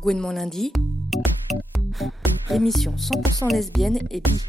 Gouinement lundi, émission 100% lesbienne et bi.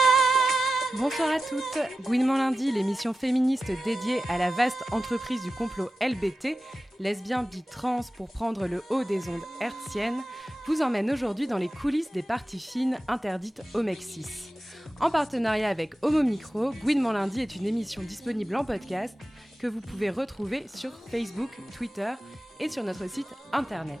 Lundi, l'émission féministe dédiée à la vaste entreprise du complot LBT, lesbien, bi, trans pour prendre le haut des ondes hertziennes, vous emmène aujourd'hui dans les coulisses des parties fines interdites au Mexis. En partenariat avec Homo Micro, Gouinement lundi est une émission disponible en podcast que vous pouvez retrouver sur Facebook, Twitter et sur notre site internet.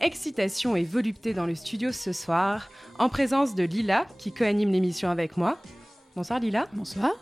Excitation et volupté dans le studio ce soir, en présence de Lila, qui coanime l'émission avec moi. Bonsoir Lila. Bonsoir.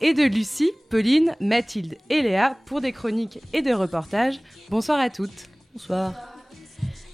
Et de Lucie, Pauline, Mathilde et Léa pour des chroniques et de reportages. Bonsoir à toutes. Bonsoir.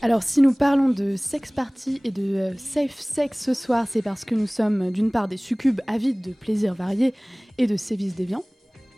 Alors si nous parlons de sex party et de euh, safe sex ce soir, c'est parce que nous sommes euh, d'une part des succubes avides de plaisirs variés et de sévices déviants,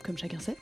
comme chacun sait,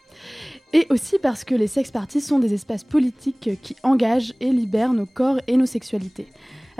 et aussi parce que les sex parties sont des espaces politiques qui engagent et libèrent nos corps et nos sexualités.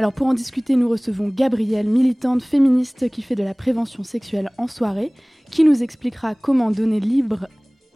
Alors pour en discuter, nous recevons Gabrielle, militante féministe qui fait de la prévention sexuelle en soirée, qui nous expliquera comment donner libre,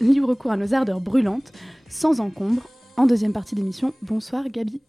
libre cours à nos ardeurs brûlantes, sans encombre, en deuxième partie d'émission. Bonsoir Gabi.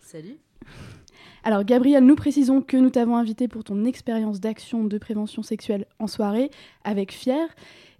Salut. Alors Gabrielle, nous précisons que nous t'avons invité pour ton expérience d'action de prévention sexuelle en soirée avec Fier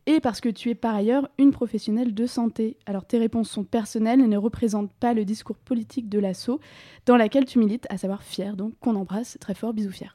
et parce que tu es par ailleurs une professionnelle de santé. Alors tes réponses sont personnelles et ne représentent pas le discours politique de l'assaut dans laquelle tu milites, à savoir Fier. Donc qu'on embrasse très fort, bisous Fier.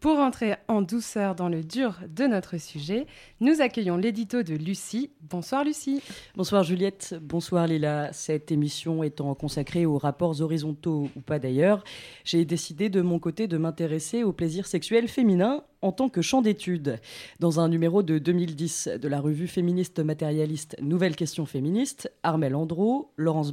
Pour entrer en douceur dans le dur de notre sujet, nous accueillons l'édito de Lucie. Bonsoir Lucie. Bonsoir Juliette, bonsoir Lila. Cette émission étant consacrée aux rapports horizontaux ou pas d'ailleurs, j'ai décidé de mon côté de m'intéresser au plaisir sexuel féminin en tant que champ d'étude. Dans un numéro de 2010 de la revue féministe matérialiste Nouvelle Question féministe, Armel Andro, Laurence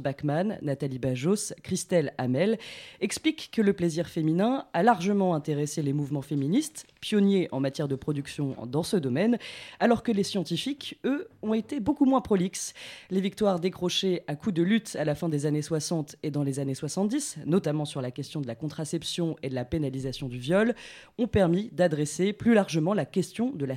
Bachmann, Nathalie Bajos, Christelle Hamel expliquent que le plaisir féminin a largement intéressé les mouvements féministes, pionniers en matière de production dans ce domaine, alors que les scientifiques, eux, ont été beaucoup moins prolixes. Les victoires décrochées à coups de lutte à la fin des années 60 et dans les années 70, notamment sur la question de la contraception et de la pénalisation du viol, ont permis d'adresser plus largement la question de la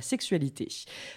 sexualité.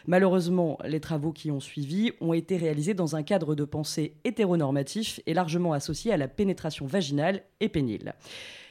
Malheureusement, les travaux qui ont suivi ont été réalisés dans un cadre de pensée hétéronormatif et largement associé à la pénétration vaginale et pénile.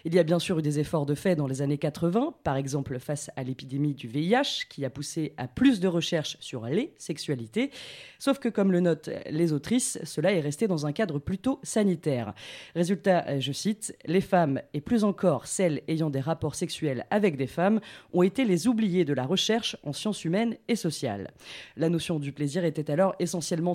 Il y a bien sûr eu des efforts de fait dans les années 80, par exemple face à l'épidémie du VIH, qui a poussé à plus de recherches sur les sexualités. Sauf que, comme le notent les autrices, cela est resté dans un cadre plutôt sanitaire. Résultat, je cite, les femmes, et plus encore celles ayant des rapports sexuels avec des femmes, ont été les oubliées de la recherche en sciences humaines et sociales. La notion du plaisir était alors essentiellement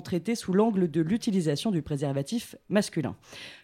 traitée sous l'angle de l'utilisation du préservatif masculin.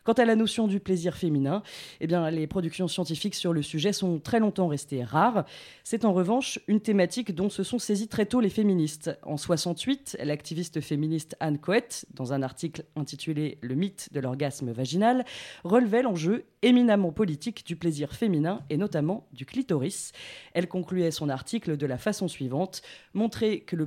Quant à la notion du plaisir féminin, eh bien, les productions scientifiques sur le sujet sont très longtemps restées rares. C'est en revanche une thématique dont se sont saisies très tôt les féministes. En 68, l'activiste féministe Anne Coët, dans un article intitulé Le mythe de l'orgasme vaginal, relevait l'enjeu éminemment politique du plaisir féminin et notamment du clitoris. Elle concluait son article de la façon suivante Montrer que le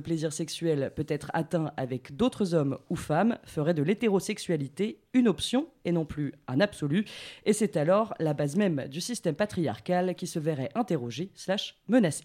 plaisir sexuel peut être atteint avec d'autres hommes ou femmes ferait de l'hétérosexualité une option et non plus un absolu. Et c'est alors la base même du système patriarcal qui se verrait interrogé slash menacé.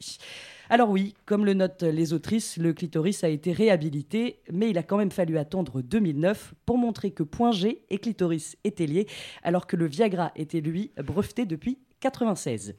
Alors oui, comme le notent les autrices, le clitoris a été réhabilité, mais il a quand même fallu attendre 2009 pour montrer que point G et clitoris étaient liés, alors que le Viagra était lui breveté depuis 96.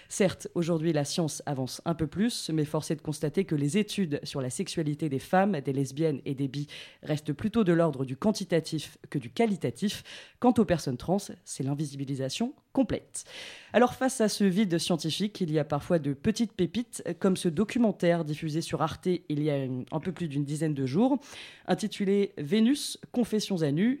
Certes, aujourd'hui, la science avance un peu plus, mais force est de constater que les études sur la sexualité des femmes, des lesbiennes et des bi restent plutôt de l'ordre du quantitatif que du qualitatif. Quant aux personnes trans, c'est l'invisibilisation complète. Alors face à ce vide scientifique, il y a parfois de petites pépites, comme ce documentaire diffusé sur Arte il y a un peu plus d'une dizaine de jours, intitulé Vénus, confessions à nu.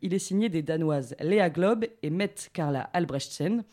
Il est signé des Danoises Léa Globe et Mette Carla Albrechtsen.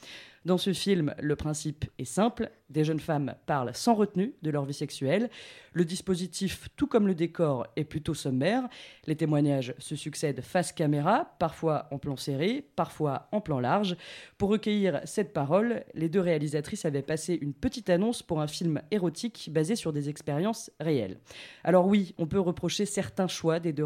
Dans ce film, le principe est simple. Des jeunes femmes parlent sans retenue de leur vie sexuelle. Le dispositif, tout comme le décor, est plutôt sommaire. Les témoignages se succèdent face caméra, parfois en plan serré, parfois en plan large. Pour recueillir cette parole, les deux réalisatrices avaient passé une petite annonce pour un film érotique basé sur des expériences réelles. Alors oui, on peut reprocher certains choix des deux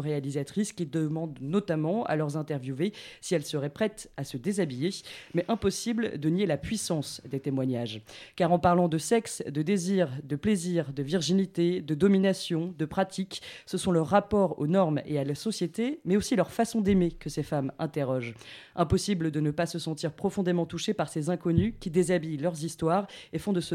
réalisatrices qui demandent notamment à leurs interviewées si elles seraient prêtes à se déshabiller, mais impossible de nier la puissance des témoignages. Car en parlant de sexe, de désir, de plaisir, de virginité, de domination, de pratique. Ce sont leurs rapports aux normes et à la société, mais aussi leur façon d'aimer que ces femmes interrogent. Impossible de ne pas se sentir profondément touché par ces inconnus qui déshabillent leurs histoires et font de ce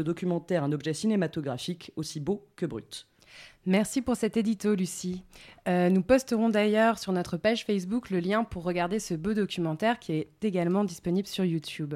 documentaire un objet cinématographique aussi beau que brut. Merci pour cet édito, Lucie. Euh, nous posterons d'ailleurs sur notre page Facebook le lien pour regarder ce beau documentaire qui est également disponible sur YouTube.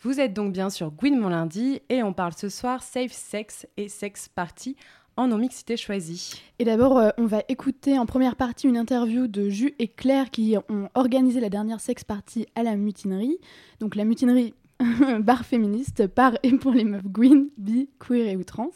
Vous êtes donc bien sur Gwyn Mon Lundi et on parle ce soir Safe Sex et Sex Party en non-mixité choisie. Et d'abord, euh, on va écouter en première partie une interview de Jus et Claire qui ont organisé la dernière sex party à la mutinerie. Donc la mutinerie, bar féministe, par et pour les meufs Gwyn, bi, queer et ou trans.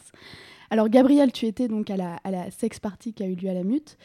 Alors Gabrielle, tu étais donc à la, à la sex party qui a eu lieu à la mute.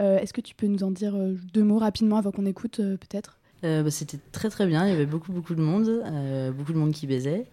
Euh, est-ce que tu peux nous en dire euh, deux mots rapidement avant qu'on écoute peut-être? Bah, C'était très très bien, il y avait beaucoup beaucoup de monde, beaucoup de monde qui baisait.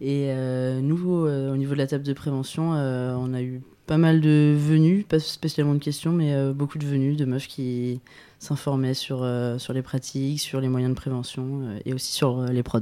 Et euh, nous, euh, au niveau de la table de prévention, euh, on a eu pas mal de venues, pas spécialement de questions, mais beaucoup de venues de meufs qui s'informaient sur, sur les pratiques, sur les moyens de prévention et aussi sur les prods.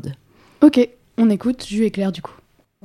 Ok, on écoute Jus et Claire du coup.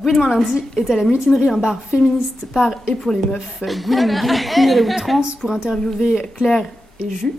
Gouinement lundi est à la mutinerie, un bar féministe par et pour les meufs. Gouinement queer ou trans pour interviewer Claire et Jus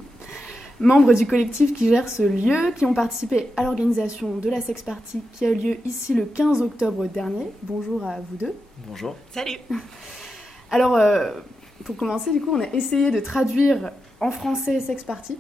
membres du collectif qui gère ce lieu, qui ont participé à l'organisation de la Sex Party qui a eu lieu ici le 15 octobre dernier. Bonjour à vous deux. Bonjour. Salut. Alors, euh, pour commencer, du coup, on a essayé de traduire en français Sex Party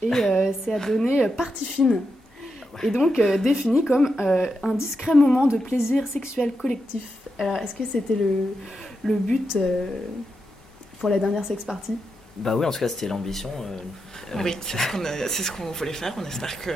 et euh, c'est à donner partie fine. Et donc euh, défini comme un discret moment de plaisir sexuel collectif. Alors, est-ce que c'était le, le but pour la dernière Sex Party? Bah oui, en tout cas, c'était l'ambition. Euh, oui, c'est ce qu'on voulait faire. On espère que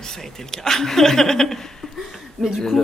ça a été le cas. Mais du coup,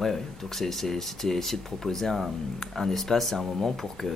ouais. donc c'était essayer de proposer un, un, espace et un moment pour que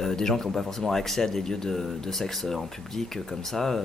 euh, des gens qui n'ont pas forcément accès à des lieux de, sexe en public euh, comme ça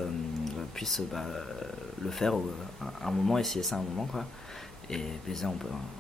puissent bah, le faire un, un, moment, essayer ça un moment, quoi. Et baiser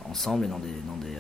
ensemble et dans des, dans des,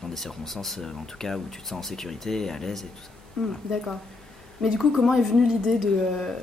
dans des circonstances, en tout cas, où tu te sens en sécurité et à l'aise et tout ça. Mmh, d'accord. Mais du coup, comment est venue l'idée de, euh,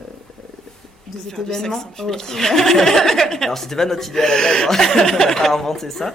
de, cet événement oh. Alors, c'était pas notre idée à la base, hein. on n'a pas inventé ça.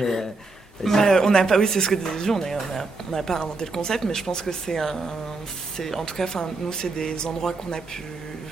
Mais, euh, on n'a pas, oui, c'est ce que disais, on n'a pas inventé le concept, mais je pense que c'est un, c'est, en tout cas, enfin, nous, c'est des endroits qu'on a pu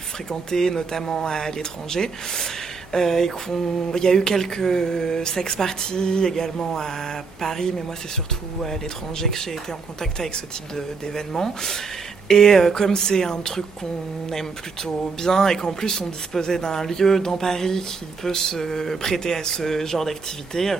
fréquenter, notamment à l'étranger. Euh, et qu'il y a eu quelques sex parties également à Paris, mais moi c'est surtout à l'étranger que j'ai été en contact avec ce type d'événement. Et euh, comme c'est un truc qu'on aime plutôt bien et qu'en plus on disposait d'un lieu dans Paris qui peut se prêter à ce genre d'activité,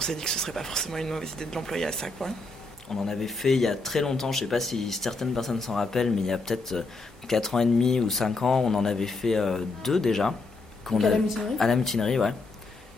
on s'est dit que ce serait pas forcément une mauvaise idée de l'employer à ça, quoi. On en avait fait il y a très longtemps, je sais pas si certaines personnes s'en rappellent, mais il y a peut-être 4 ans et demi ou 5 ans, on en avait fait deux déjà. à la mutinerie? À la mutinerie, ouais.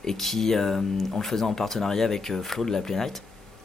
Et qui, on le faisait en partenariat avec Flo de la Play Night.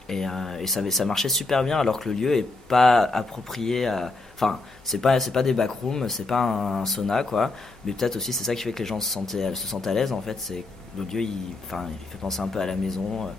Et, euh, et ça, ça, marchait super bien alors que le lieu est pas approprié à. Enfin, c'est pas, c'est pas des backrooms, c'est pas un, sauna quoi. Mais peut-être aussi c'est ça qui fait que les gens se, sentaient, se sentent à l'aise en fait. C'est lieu il, enfin, il fait penser un peu à la maison. Euh,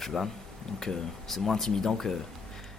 je sais pas. Donc euh, c'est moins intimidant que.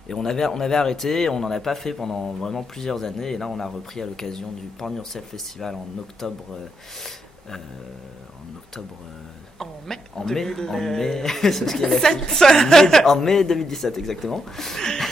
Et on avait, on avait arrêté, on n'en a pas fait pendant vraiment plusieurs années. Et là on a repris à l'occasion du Porn Yourself Festival en octobre. en octobre en mai. En mai, en mai, ce en mai 2017 exactement.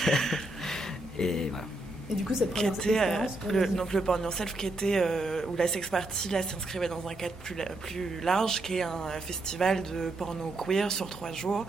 Et voilà. Et du coup, cette première était, euh, le, donc le Porn Yourself, qui était euh, où la sex party là s'inscrivait dans un cadre plus, plus large, qui est un festival de porno queer sur trois jours,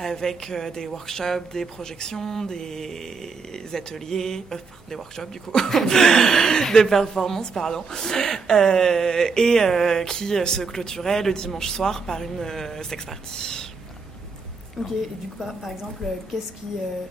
avec euh, des workshops, des projections, des ateliers, des workshops du coup, des performances, pardon, et qui se clôturait le dimanche soir par une sex party. Ok, et du coup, par exemple, qu'est-ce qui euh,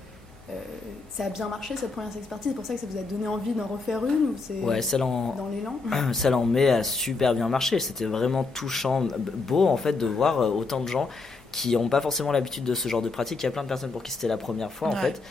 ça a bien marché cette première expertise, c'est pour ça que ça vous a donné envie d'en refaire une ou c'est ouais, celle en, dans l'élan Celle en mai a super bien marché, c'était vraiment touchant, beau en fait de voir euh, autant de gens qui n'ont pas forcément l'habitude de ce genre de pratique. Il y a plein de personnes pour qui c'était la première fois en fait.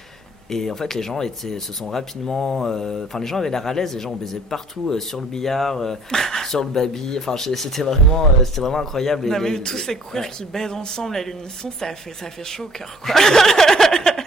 Et en fait, les gens étaient, se sont rapidement. euh, Enfin, les gens avaient l'air à l'aise. Les gens ont baisé partout, euh, sur le billard, euh, sur le baby. Enfin, c'était vraiment, euh, c'était vraiment incroyable. Et Non, mais les- tous ces queers ouais. qui baisent ensemble à l'unisson, ça fait, ça fait chaud au cœur, quoi.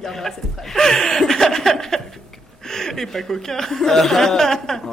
On gardera cette phrase. Et pas qu'au cœur. Ah, oh.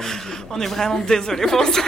On est vraiment désolé pour ça.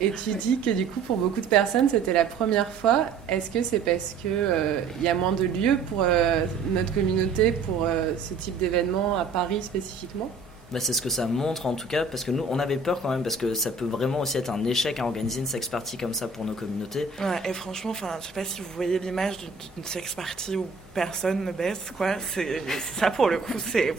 Et tu dis que du coup, pour beaucoup de personnes, c'était la première fois. Est-ce que c'est parce que euh, il y a moins de lieux pour euh, notre communauté pour euh, ce type d'événement à Paris spécifiquement? Bah, c'est ce que ça montre en tout cas, parce que nous, on avait peur quand même, parce que ça peut vraiment aussi être un échec à organiser une sex party comme ça pour nos communautés. Ouais, et franchement, enfin, je sais pas si vous voyez l'image d'une sex party où personne ne baisse, quoi. C'est ça pour le coup, c'est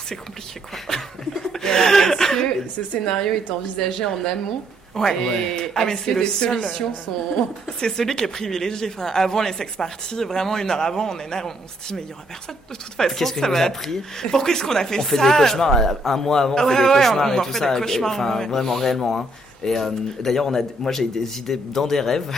c'est compliqué, quoi. Est-ce que ce scénario est envisagé en amont Ouais. Et Ah, mais c'est le seul, solutions euh, sont C'est celui qui est privilégié. Enfin, avant les sex parties, vraiment une heure avant, on est là, on se dit mais il y aura personne de toute façon. Qu'est-ce que ça nous va. a pris? Pourquoi est-ce qu'on a fait On fait ça des cauchemars euh, un mois avant, on Ouais, fait des ouais, cauchemars on- et on tout fait ça. des cauchemars, enfin, ouais. vraiment réellement. hein. Et euh, d'ailleurs, on a, moi j'ai des idées dans des rêves.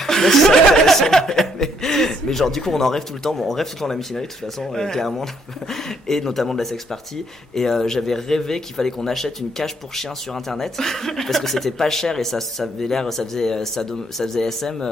Mais, mais genre du coup, on en rêve tout le temps. Bon, on rêve tout le temps de la mutinerie de toute façon, euh, clairement, et notamment de la sex party. Et euh, j'avais rêvé qu'il fallait qu'on achète une cage pour chien sur internet parce que c'était pas cher et ça, ça avait l'air, ça faisait, ça, ça faisait SM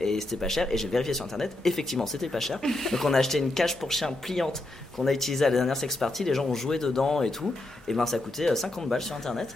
et c'était pas cher. Et j'ai vérifié sur internet, effectivement, c'était pas cher. Donc on a acheté une cage pour chien pliante qu'on a utilisée à la dernière sex party. Les gens ont joué dedans et tout. Et ben ça coûtait euh, 50 balles sur internet.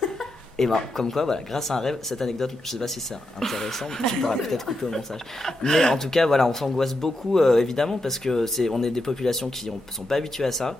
Et ben, comme quoi, voilà, grâce à un rêve, cette anecdote, je sais pas si c'est intéressant, tu pourras peut-être couper au montage. Mais en tout cas, voilà, on s'angoisse beaucoup, euh, évidemment, parce que c'est, on est des populations qui ne sont pas habituées à ça.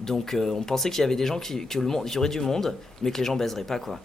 Donc, euh, on pensait qu'il y avait des gens qui, que le monde, qu'il y aurait du monde, mais que les gens baiseraient pas, quoi.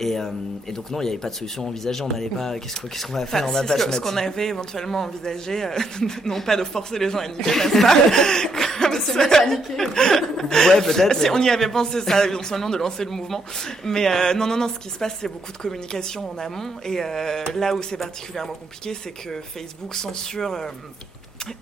Et, euh, et donc, non, il n'y avait pas de solution envisagée, on n'allait pas, qu'est-ce, qu'on- va faire Enfin, On va si, pas ce, qu'on avait éventuellement envisagé, euh, non pas de forcer les gens à niquer, n'est-ce pas Comme De se ça. mettre à niquer. Ouais, peut-être. Si, mais- on y avait pensé ça, éventuellement de lancer le mouvement. Mais euh, non, non, non, ce qui se passe, c'est beaucoup de communication en amont. Et euh, là où c'est particulièrement compliqué, c'est que Facebook censure euh,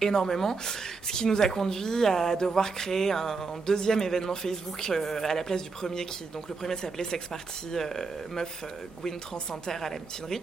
énormément, ce qui nous a conduit à devoir créer un deuxième événement Facebook euh, à la place du premier, qui donc le premier s'appelait Sex Party euh, Meuf euh, Gwyn Trans Inter à la mutinerie.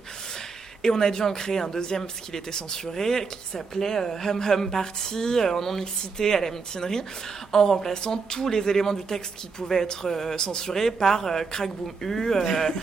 Et on a dû en créer un deuxième parce qu'il était censuré, qui s'appelait euh, Hum Hum Party euh, en non-mixité à la mutinerie, en remplaçant tous les éléments du texte qui pouvaient être euh, censurés par Crack Boom U, euh,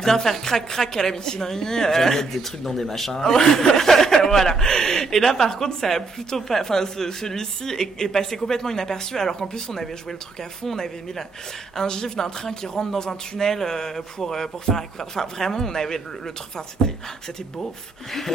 Viens faire crack crack à la mutinerie. Euh, mettre des trucs dans des machins. voilà. Et là, par contre, ça a plutôt pas. Enfin, ce- celui-ci est, est passé complètement inaperçu, alors qu'en plus, on avait joué le truc à fond. On avait mis la- un gif d'un train qui rentre dans un tunnel pour, pour faire la couverture. Enfin, vraiment, on avait le, le truc. Enfin, c'était, c'était beauf.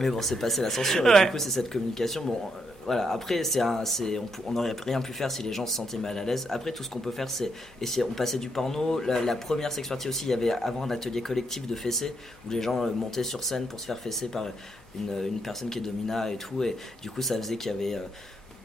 Mais bon, c'est passé la censure. Et Ouais. du coup, c'est cette communication. Bon, euh, voilà. Après, c'est on, pou- on aurait rien pu faire si les gens se sentaient mal à l'aise. Après, tout ce qu'on peut faire, c'est essayer. On passait du porno. La, la première sex party aussi, il y avait avant un atelier collectif de fessées où les gens euh, montaient sur scène pour se faire fesser par une, une personne qui est domina et tout. Et du coup, ça faisait qu'il y avait. euh,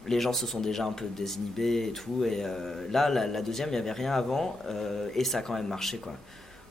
les gens se sont déjà un peu désinhibés et tout. Et euh, là, la, la deuxième, il n'y avait rien avant. euh, et ça a quand même marché, quoi.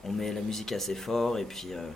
On met la musique assez fort et puis. euh,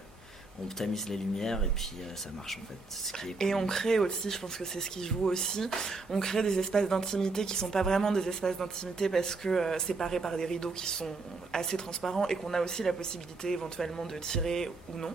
on tamise les lumières et puis euh, ça marche en fait. C'est Ce qui est Et on crée aussi, je pense que c'est ce qui joue aussi, on crée des espaces d'intimité qui sont pas vraiment des espaces d'intimité parce que euh, séparés par des rideaux qui sont assez transparents et qu'on a aussi la possibilité éventuellement de tirer ou non.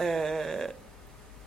Euh,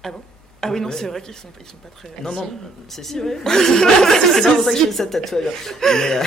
Ah bon? Ah oui, non, Ouais. c'est vrai qu'ils sont, ils sont pas très. Non, non, c'est si, ouais. c'est pas pour ça que je fais cette tatouage. Mais, euh,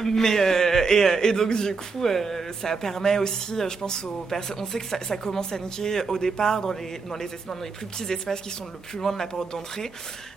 Mais euh, et, euh, et donc du coup, euh, ça permet aussi, je pense aux personnes. On sait que ça, ça commence à niquer au départ dans les dans les es- dans les plus petits espaces qui sont le plus loin de la porte d'entrée,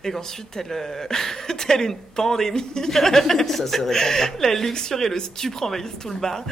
et qu'ensuite, telle telle une pandémie, ça se répand la luxure et le stupre envahissent tout le bar.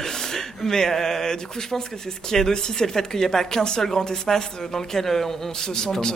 Mais du coup, je pense que c'est ce qui aide aussi, c'est le fait qu'il n'y a pas qu'un seul grand espace dans lequel on, on se sente.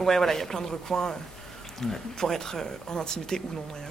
Ouais, voilà, il y a plein de recoins euh, Ouais. pour être euh, en intimité ou non d'ailleurs.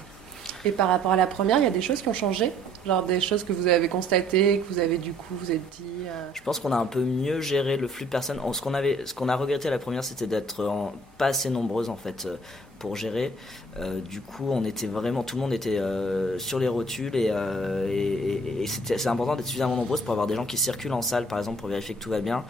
Et par rapport à la première, il y a des choses qui ont changé? Genre des choses que vous avez constatées, que vous avez du coup, vous êtes dit. euh, Je pense qu'on a un peu mieux géré le flux de personnes. Ce qu'on avait, ce qu'on a regretté à la première, c'était d'être en- pas assez nombreuses en fait euh, pour gérer. Euh, du coup, on était vraiment, tout le monde était euh, sur les rotules et, euh, et, et- et c'était, c'est important d'être suffisamment nombreuses pour avoir des gens qui circulent en salle, par exemple, pour vérifier que tout va bien.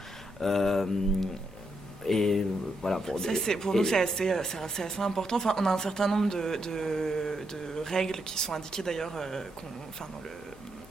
Et voilà. Pour, Ça, c'est- pour nous, c'est assez, euh, assez, assez important. Enfin, on a un certain nombre de, de- de règles qui sont indiquées d'ailleurs euh, enfin, dans le,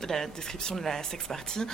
la description de la sex party,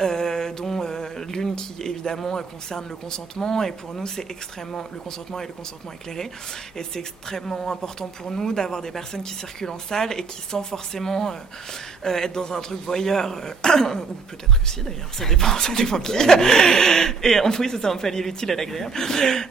dont euh, l'une qui évidemment euh, concerne le consentement. Et pour nous, c'est extrêmement le consentement et le consentement éclairé. Et c'est extrêmement important pour nous d'avoir des personnes qui circulent en salle et qui sans forcément euh, euh, être dans un truc voyeur, euh, ou peut-être que si d'ailleurs, ça dépend, ça dépend qui. Et en oui, c'est un peu allié l'utile à l'agréable.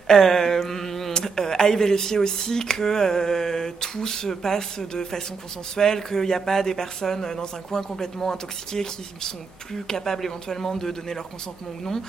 Euh, euh, à y vérifier aussi que euh, tout se passe de façon consensuelle, qu'il n'y a pas des personnes dans un coin complètement intoxiquées qui sont plus capables éventuellement de donner leur consentement ou non.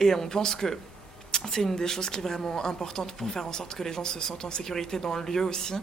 Et on pense que c'est une des choses qui est vraiment importante pour faire en sorte que les gens se sentent en sécurité dans le lieu aussi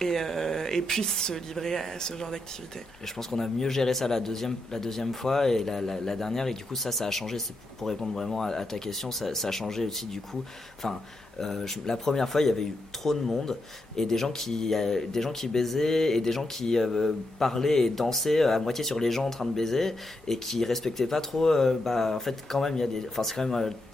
et, euh, et puissent se livrer à ce genre d'activité. Je pense qu'on a mieux géré ça la deuxième, la deuxième fois et la, la- la dernière. Et du coup, ça, ça a changé. C'est pour- pour répondre vraiment à, à ta question, ça, ça a changé aussi du coup. Enfin, euh, la première fois, il y avait eu trop de monde et des gens qui, euh, des gens qui baisaient et des gens qui euh, parlaient et dansaient à moitié sur les gens en train de baiser et qui respectaient pas trop. bah, en fait, quand même, il y a des, enfin, c'est quand même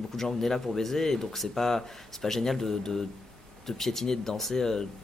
beaucoup de gens venaient là pour baiser et donc c'est pas, c'est pas génial de, piétiner, de danser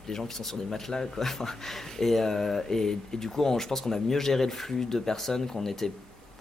les gens qui sont sur des matelas. Quoi. Et, du coup, on- je pense qu'on a mieux géré le flux de personnes, qu'on était,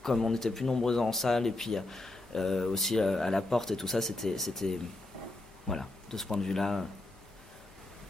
comme on était plus nombreux en salle, et puis aussi à la porte et tout ça, c'était, c'était, voilà, de ce point de vue-là.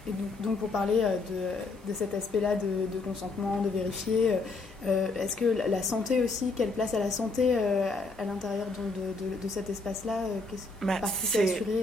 Et donc, donc pour parler euh, de, cet aspect-là de, de consentement, de vérifier, euh, est-ce que la- santé aussi, quelle place à la santé euh, à, l'intérieur de, de- de cet espace-là euh, Bah, c'est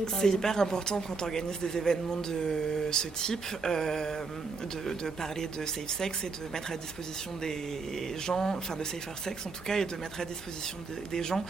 par exemple hyper important quand on organise des événements de ce type euh, de, de parler de safe sex et de mettre à disposition des gens, enfin de safer sex en tout cas, et de mettre à disposition de- des gens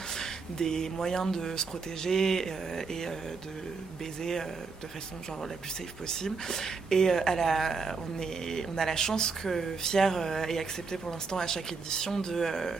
des moyens de se protéger et de baiser de façon genre la plus safe possible. Et à la, on, est, on a la chance que Fier ait accepté pour l'instant à chaque édition de, euh,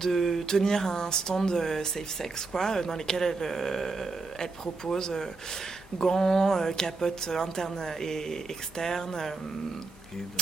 de tenir un stand euh, safe sex, quoi, euh, dans lesquels elle, euh, elle propose euh, gants, capotes internes et externes,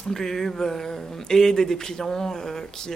lube, euh, et des dépliants qui,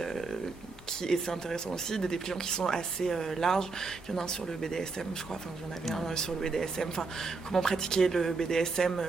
qui, et c'est intéressant aussi, des dépliants qui sont assez larges. Il y en a un sur le BDSM, je crois, enfin j'en avais un euh, sur le BDSM, enfin comment pratiquer le BDSM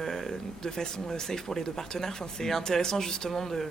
de façon safe pour les deux partenaires. Enfin, c'est intéressant justement de.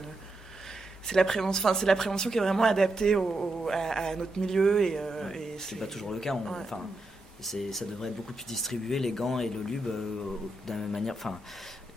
C'est la prévention, enfin c'est la prévention qui est vraiment adaptée au, au- à, à notre milieu et, euh, et C'est pas toujours le cas. on- Ouais. Enfin, c'est, ça devrait être beaucoup plus distribué, les gants et le lube, euh, de la même manière. Enfin,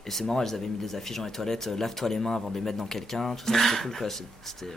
et c'est marrant, elles avaient mis des affiches dans les toilettes, euh, lave-toi les mains avant de les mettre dans quelqu'un, tout ça, c'était cool quoi. C'était, ouais,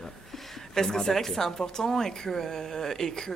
Parce que c'est vrai que c'est important et que, euh, et que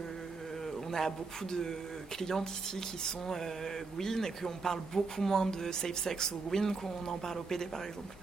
on a beaucoup de clientes ici qui sont euh, Gwyn et qu'on parle beaucoup moins de safe sex au Gwyn qu'on en parle au PD par exemple.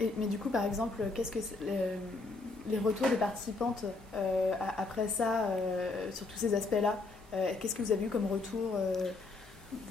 Et, mais du coup, par exemple, qu'est-ce que les, les retours des participantes euh, après ça, euh, sur tous ces aspects-là, euh, qu'est-ce que vous avez eu comme retour euh,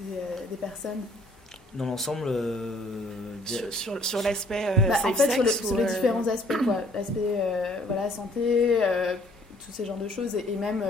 des, des personnes? Dans l'ensemble, euh, Sur, sur, sur l'aspect euh, Bah, En fait, sur, le- les euh, différents aspects, quoi. L'aspect euh, voilà, santé, euh, tous ces genres de choses, et, et même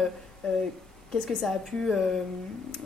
qu'est-ce que ça a pu euh,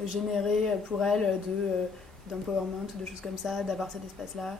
générer pour elles de, euh, d'empowerment ou de choses comme ça, d'avoir cet espace-là?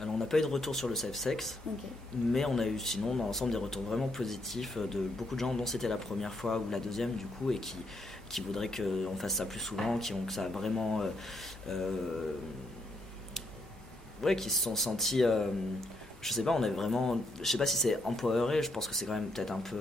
Alors on n'a pas eu de retour sur le safe sex, mais on a eu sinon dans l'ensemble des retours vraiment positifs euh, de beaucoup de gens dont c'était la première fois ou la deuxième du coup et qui, qui voudraient qu'on fasse ça plus souvent, qui ont que ça a vraiment euh, euh, ouais qui se sont sentis euh, je sais pas on est vraiment je sais pas si c'est empoweré je pense que c'est quand même peut-être un peu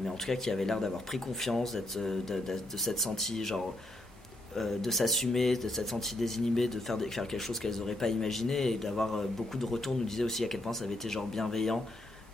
mais en tout cas qui avait l'air d'avoir pris confiance d'être de, de, de s'être senti genre euh, de s'assumer, de s'être senti désinhibé, de faire, des- faire quelque chose qu'elles n'auraient pas imaginé et d'avoir euh, beaucoup de retours nous disait aussi à quel point ça avait été genre bienveillant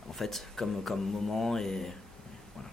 en fait comme, comme moment et voilà.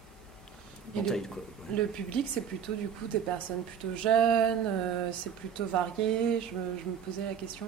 Et Bon, t'as le- eu quoi Le public, c'est plutôt du coup des personnes plutôt jeunes, euh, c'est plutôt varié. Je, me- je me posais la question.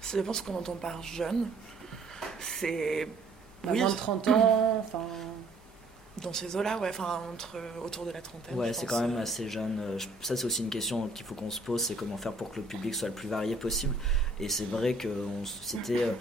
Ça dépend ce qu'on entend par jeune. C'est Bah, oui, moins de 30 ans, enfin. Dans ces eaux-là, ouais, enfin entre autour de la trentaine. Ouais, c'est quand même assez jeune. Euh, Ça, c'est aussi une question qu'il faut qu'on se pose, c'est comment faire pour que le public soit le plus varié possible. Et c'est vrai que c'était euh,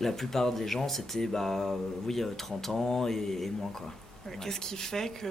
la plupart des gens, c'était bah euh, oui euh, 30 ans et, et moins quoi. Ouais, Ouais. Qu'est-ce qui fait que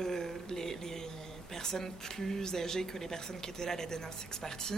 les, les personnes plus âgées que les personnes qui étaient là à la dernière sex party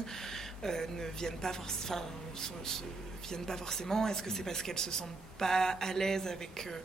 euh, ne viennent pas, forc- enfin, se- se- viennent pas forcément? Est-ce que c'est parce qu'elles se sentent pas à l'aise avec euh,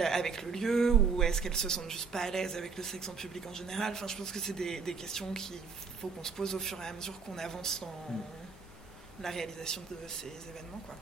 avec le lieu ou est-ce qu'elles se sentent juste pas à l'aise avec le sexe en public en général? Enfin, je pense que c'est des, des, questions qu'il faut qu'on se pose au fur et à mesure qu'on avance dans mm. la réalisation de ces événements. Quoi.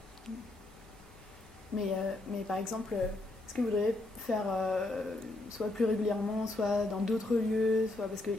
Mais, euh, mais par exemple, est-ce que vous voudriez faire euh, soit plus régulièrement, soit dans d'autres lieux soit Parce que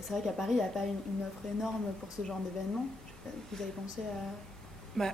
c'est vrai qu'à Paris, il n'y a pas une, offre énorme pour ce genre d'événement. Vous avez pensé à. Bah,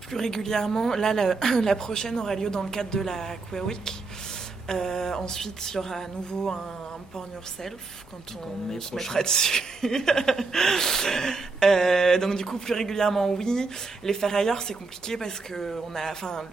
plus régulièrement. Là, la, prochaine aura lieu dans le cadre de la Queer Week. Euh, ensuite, il y aura à nouveau un, Porn Yourself quand on, se mettra dessus. Euh, donc du coup, plus régulièrement, oui. Les faire ailleurs, c'est compliqué parce que on a, enfin,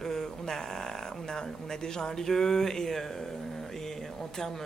on a, on a, on a déjà un lieu et, euh, et en termes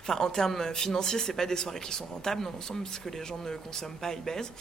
Enfin, en termes financiers, c'est pas des soirées qui sont rentables dans l'ensemble parce que les gens ne consomment pas, ils baisent.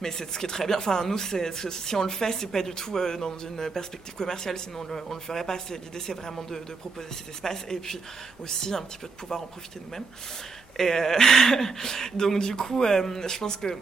Mais c'est ce qui est très bien. Enfin, nous, si on le fait, c'est pas du tout dans une perspective commerciale, sinon on le, le ferait pas. L'idée, c'est vraiment de, proposer cet espace et puis aussi un petit peu de pouvoir en profiter nous-mêmes. Et euh, donc, du coup, euh, je pense que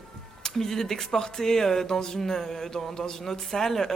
l'idée d'exporter dans, une, dans, dans, une autre salle,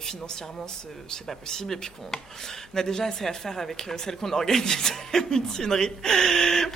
financièrement, c'est pas possible. Et puis qu'on a déjà assez à faire avec euh, celle qu'on organise, la mutinerie,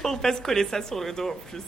pour pas se coller ça sur le dos en plus.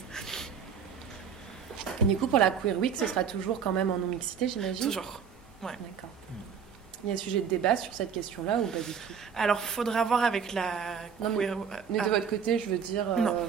Et du coup, pour la Queer Week, ce sera toujours quand même en non-mixité, j'imagine? Toujours, ouais. D'accord. Il y a un sujet de débat sur cette question-là ou pas du tout? Alors, faudra voir avec la. Non, mais, mais de ah. votre côté, je veux dire. Non.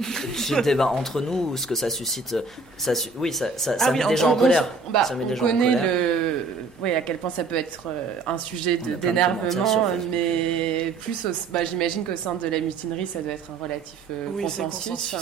Euh, le débat entre nous, ce que ça suscite, ça, oui, ça, ça, ah met des gens en colère. Bah, ça met on connaît le, oui, à quel point ça peut être euh, un sujet d'énervement, mais plus, bah, j'imagine qu'au sein de la mutinerie, ça doit être un relatif euh, consensus.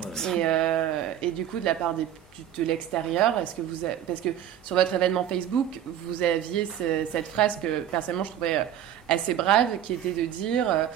Et, euh, et, du coup, de la part de l'extérieur, est-ce que vous, parce que sur votre événement Facebook, vous aviez cette phrase que personnellement je trouvais assez brave, qui était de dire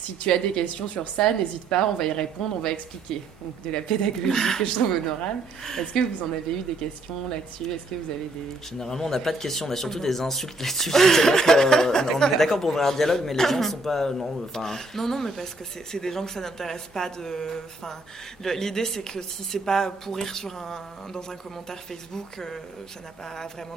si tu as des questions sur ça, n'hésite pas, on va y répondre, on va expliquer. Donc de la pédagogie que je trouve honorable. Est-ce que vous en avez eu des questions là-dessus? Est-ce que vous avez des... Généralement, on n'a pas de questions, on a surtout des insultes là-dessus. Euh, on est d'accord pour ouvrir un dialogue, mais les gens ne sont pas... Non, enfin... non, non, mais parce que c'est des gens que ça n'intéresse pas de... Enfin, L'idée, c'est que si c'est pas pour rire sur un, dans un commentaire Facebook, euh, ça n'a pas vraiment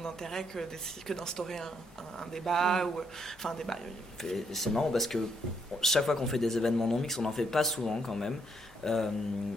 d'intérêt que, que d'instaurer un, débat. ou Enfin, un débat. C'est marrant parce que chaque fois qu'on fait des événements non mix, on n'en fait pas souvent quand même. Euh,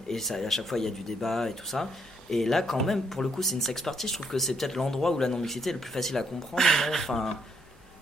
et ça, à chaque fois, il y a du débat et tout ça. Et là, quand même, pour le coup, c'est une sex party. Je trouve que c'est peut-être l'endroit où la non-mixité est le plus facile à comprendre. enfin,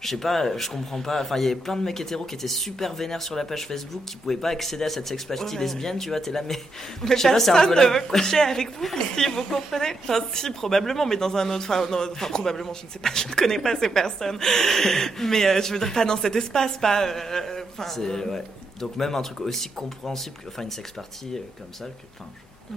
je sais pas, je comprends pas. Enfin, il y avait plein de mecs hétéros qui étaient super vénères sur la page Facebook qui pouvaient pas accéder à cette sex party lesbienne, tu vois, t'es là, mais. Mais personne ne veut coucher avec vous, si vous comprenez. Enfin, si, probablement, mais dans un autre. Enfin, probablement, je ne sais pas, je ne connais pas ces personnes. mais euh, je veux dire, pas dans cet espace, pas. Euh, c'est, ouais. Donc, même un truc aussi compréhensible, enfin, une sex party euh, comme ça, que. Enfin, mm.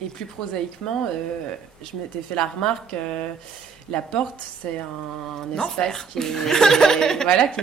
Et plus prosaïquement, je m'étais fait la remarque la porte, c'est un espace qui est, voilà, qui,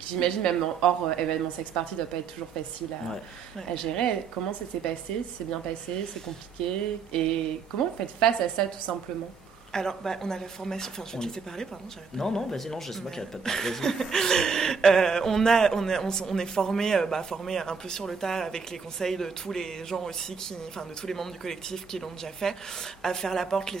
j'imagine même hors euh, événement sex party, doit pas être toujours facile à, à gérer. Comment ça s'est passé? C'est bien passé? C'est compliqué? Et comment vous faites face à ça tout simplement? Alors, bah, on a la formation. Enfin, je te laissais parler, pardon. Non, non, vas-y, non, je sais pas qu'il n'y a pas de euh, on, a, on, est, on, est formé, euh, bah, formé un peu sur le tas avec les conseils de tous les gens aussi, qui, enfin, de tous les membres du collectif qui l'ont déjà fait, à faire la porte les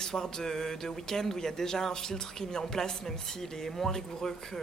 soirs de, de week-end où il y a déjà un filtre qui est mis en place, même s'il est moins rigoureux que,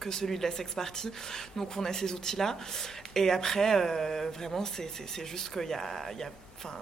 que celui de la sex party. Donc, on a ces outils-là. Et après, euh, vraiment, c'est juste qu'il y a, y a enfin,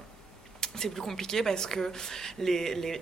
c'est plus compliqué parce que les, les,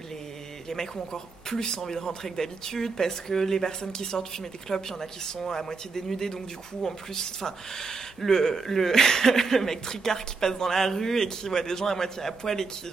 les, mecs ont encore plus envie de rentrer que d'habitude, parce que les personnes qui sortent fumer des clopes, il y en a qui sont à moitié dénudées, donc du coup, en plus, enfin, le, le, mec tricard qui passe dans la rue et qui voit des gens à moitié à poil et qui,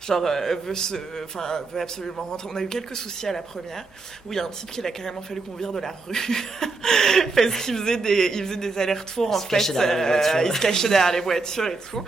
genre, euh, veut, se, enfin, veut absolument rentrer. On a eu quelques soucis à la première, où il y a un type qui a carrément fallu qu'on vire de la rue, parce qu'il faisait des, il faisait des allers-retours, en fait, euh, il se cachait derrière les voitures et tout.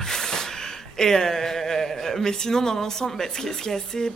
Euh, mais sinon, dans l'ensemble, bah, ce, qui, ce, qui, est assez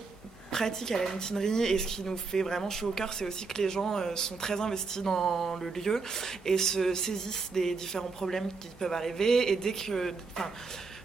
pratique à la mutinerie et ce qui nous fait vraiment chaud au cœur, c'est aussi que les gens euh, sont très investis dans le lieu et se saisissent des différents problèmes qui peuvent arriver. Et dès que.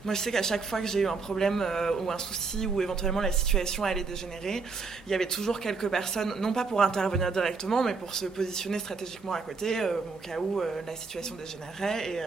Moi, je sais qu'à chaque fois que j'ai eu un problème euh, ou un souci ou éventuellement la situation allait dégénérer, il y avait toujours quelques personnes, non pas pour intervenir directement, mais pour se positionner stratégiquement à côté euh, au cas où euh, la situation dégénérait. Et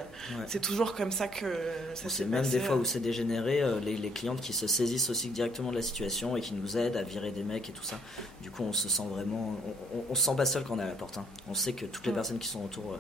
c'est toujours comme ça que ça s'est Même des fois où c'est dégénéré, les, les, clientes qui se saisissent aussi directement de la situation et qui nous aident à virer des mecs et tout ça. Du coup, on se sent vraiment, on, on, se sent pas seul quand on est à la porte. Hein. On sait que toutes les personnes qui sont autour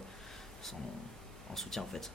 sont en soutien en fait.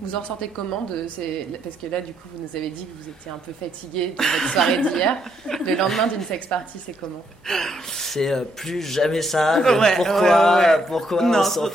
Vous en ressortez comment de ces... Parce que là, du coup, vous nous avez dit que vous étiez un peu fatigué de votre soirée d'hier. Le lendemain d'une sex party, c'est comment C'est euh, plus jamais ça. pourquoi pourquoi on s'en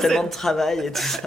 tellement de travail et tout ça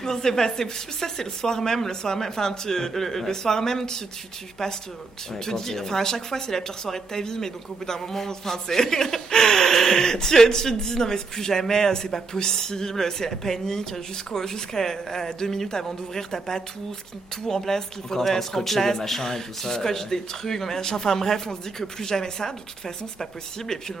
Non, c'est pas. Ça, c'est le soir même. Le soir même. Enfin, tu, le, soir même, tu, tu, tu passes. Tu, te dis. Enfin, à chaque fois, c'est la pire soirée de ta vie, mais donc au bout d'un moment, enfin, c'est. tu, tu te dis, non, mais c'est plus jamais, c'est pas possible, c'est la panique jusqu'au jusqu'à deux minutes avant d'ouvrir, t'as pas tout, tout en place qu'il faudrait être en place. Des machins et tout ça, tu scotches des trucs, enfin bref, on se dit que plus jamais ça. De toute façon, c'est pas possible. Et puis le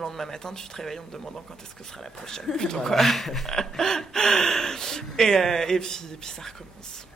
lendemain matin, tu te réveilles en te demandant quand est-ce que sera la prochaine, plutôt quoi. et, euh, et, puis, et puis ça recommence.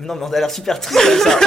Non, mais on a l'air super triste ça.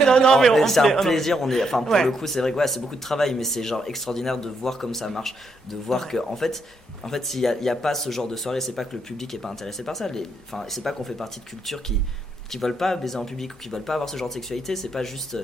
non, non, mais c'est un plaisir. On est, enfin, pour le coup, c'est vrai que ouais, c'est beaucoup de travail, mais c'est genre extraordinaire de voir comme ça marche, de voir que, en fait, en fait, s'il n'y a, pas ce genre de soirée, c'est pas que le public est pas intéressé par ça. Enfin, c'est pas qu'on fait partie de culture qui qui veulent pas baiser en public ou qui veulent pas avoir ce genre de sexualité. C'est pas juste,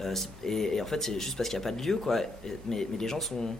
euh, et, en fait, c'est juste parce qu'il n'y a pas de lieu, quoi. mais, mais les gens sont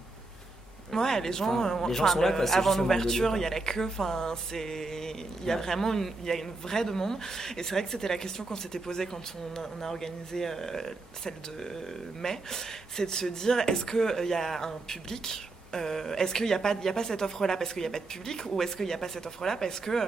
Ouais, les gens, euh, les gens sont là, quoi, avant l'ouverture, il y a la queue. Enfin, c'est, il y a vraiment, une, il y a une vraie demande. Et c'est vrai que c'était la question qu'on s'était posée quand on a, organisé euh, celle de mai, c'est de se dire, est-ce qu'il il y a un public euh, est-ce qu'il n'y a, pas, a pas cette offre-là parce qu'il n'y a pas de public ou est-ce qu'il n'y a pas cette offre-là parce que euh,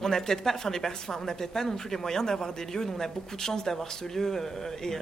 on n'a peut-être pas, enfin on n'a peut-être pas non plus les moyens d'avoir des lieux. Nous, on a beaucoup de chance d'avoir ce lieu euh, et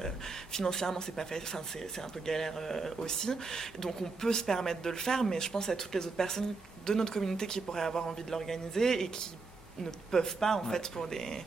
financièrement, c'est pas fait, enfin c'est un peu galère aussi. Donc, on peut se permettre de le faire, mais je pense à toutes les autres personnes de notre communauté qui pourraient avoir envie de l'organiser et qui ne peuvent pas en fait pour des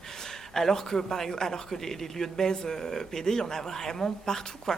alors que par alors que les, lieux de baise PD il y en a vraiment partout quoi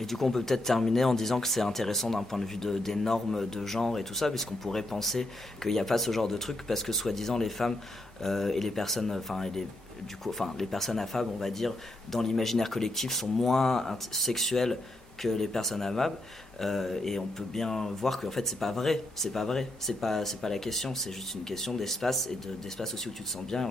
et du coup, on peut peut-être terminer en disant que c'est intéressant d'un point de vue des normes de genre et tout ça, puisqu'on pourrait penser qu'il n'y a pas ce genre de truc, parce que soi-disant les femmes euh, et les personnes, enfin, et les, du coup, enfin, les personnes affables, on va dire, dans l'imaginaire collectif, sont moins sexuelles que les personnes amables. Euh, et on peut bien voir qu'en fait c'est pas vrai, c'est pas vrai, c'est pas c'est pas la question, c'est juste une question d'espace et d'espace aussi où tu te sens bien en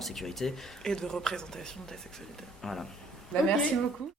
sécurité et de représentation de ta sexualité. Voilà. Bah, Merci beaucoup.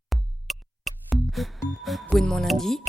Gouinement lundi.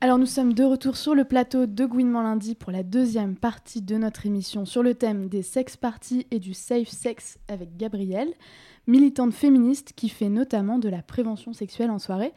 Alors nous sommes de retour sur le plateau de Gouinement lundi pour la deuxième partie de notre émission sur le thème des sex parties et du safe sex avec Gabrielle militante féministe qui fait notamment de la prévention sexuelle en soirée.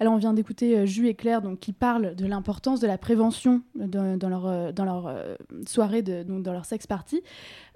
Alors on vient d'écouter euh, Jus et Claire donc, qui parlent de l'importance de la prévention dans, leur, euh, dans leur euh, soirée, de, donc dans leur sex party.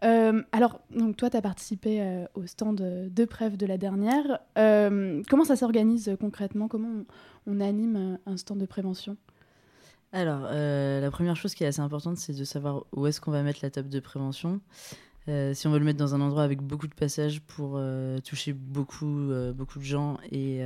alors, donc, toi, tu as participé au stand de Preuve de la dernière. comment ça s'organise concrètement? Comment on, anime un stand de prévention? Alors, la première chose qui est assez importante, c'est de savoir où est-ce qu'on va mettre la table de prévention. Euh, si on veut le mettre dans un endroit avec beaucoup de passages pour euh, toucher beaucoup, euh, beaucoup de gens, et,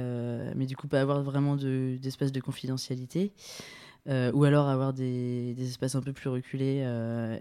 mais du coup pas avoir vraiment d'espace de, confidentialité, ou alors avoir des, des, espaces un peu plus reculés,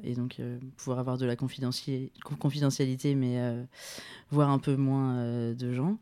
et donc pouvoir avoir de la confidentialité, mais voir un peu moins de gens.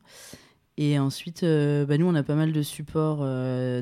Et ensuite, bah nous, on a pas mal de supports,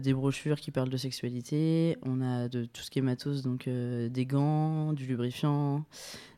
des brochures qui parlent de sexualité, on a de tout ce qui est matos, donc des gants, du lubrifiant,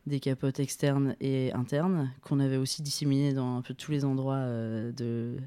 des capotes externes et internes qu'on avait aussi disséminées dans un peu tous les endroits euh, de,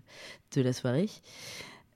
de la soirée.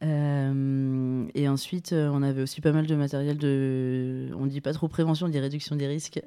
Euh, et ensuite, euh, on avait aussi pas mal de matériel de, on dit pas trop prévention, on dit réduction des risques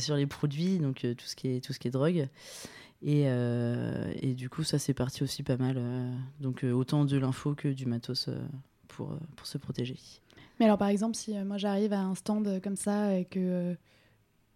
sur les produits, donc tout ce qui est tout ce qui est drogue. Et, et du coup, ça c'est parti aussi pas mal. donc autant de l'info que du matos pour pour se protéger. Mais alors, par exemple, si moi j'arrive à un stand comme ça et que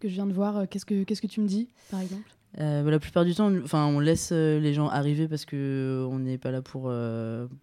que je viens de voir, euh, qu'est-ce que, qu'est-ce que tu me dis, par exemple? Euh, la plupart du temps, enfin, on laisse euh, les gens arriver parce que on n'est pas là pour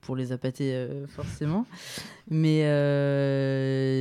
pour les appâter forcément. Mais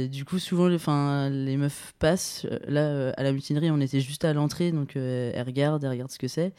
du coup, souvent, enfin, les meufs passent. Là, à la mutinerie, on était juste à l'entrée, donc elles regardent, elles regardent ce que c'est,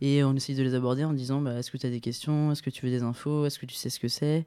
et on essaye de les aborder en disant, bah, est-ce que tu as des questions, est-ce que tu veux des infos, est-ce que tu sais ce que c'est?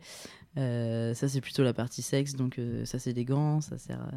ça, c'est plutôt la partie sexe, donc ça, c'est des gants, ça sert. À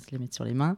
se les mettre sur les mains.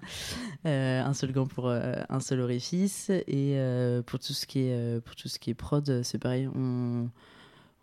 un seul gant pour un seul orifice. Et pour, tout ce qui est, pour tout ce qui est prod, c'est pareil. On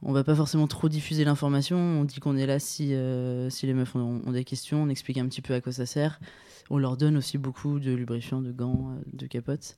on va pas forcément trop diffuser l'information. On dit qu'on est là si, euh, si les meufs ont, des questions. On explique un petit peu à quoi ça sert. On leur donne aussi beaucoup de lubrifiants, de gants, euh, de capotes.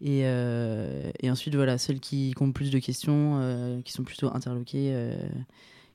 Et, euh, ensuite, voilà, celles qui, ont plus de questions, qui sont plutôt interloquées,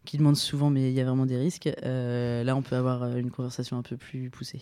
qui demandent souvent, mais il y a vraiment des risques. là, on peut avoir une conversation un peu plus poussée.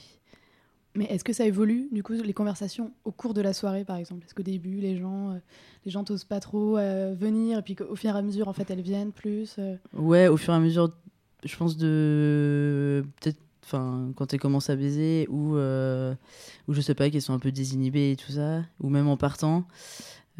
Mais est-ce que ça évolue, du coup, les conversations au cours de la soirée, par exemple? Est-ce qu'au début, les gens, euh, les pas trop euh, venir, et puis qu'au fur et à mesure, en fait, elles viennent plus euh? Ouais, au fur et à mesure, je pense de... Peut-être enfin quand elles commencent à baiser ou ou je sais pas qu'elles sont un peu désinhibées et tout ça ou même en partant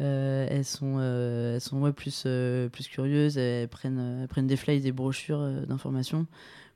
elles sont elles sont ouais, plus plus curieuses elles prennent elles prennent des flyers des brochures d'informations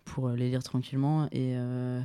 pour euh, les lire tranquillement. Et euh,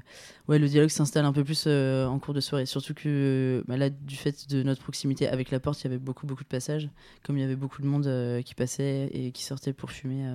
ouais, le dialogue s'installe un peu plus euh, en cours de soirée. Surtout que bah là, du fait de notre proximité avec la porte, il y avait beaucoup, beaucoup de passages. Comme il y avait beaucoup de monde qui passait et qui sortait pour fumer,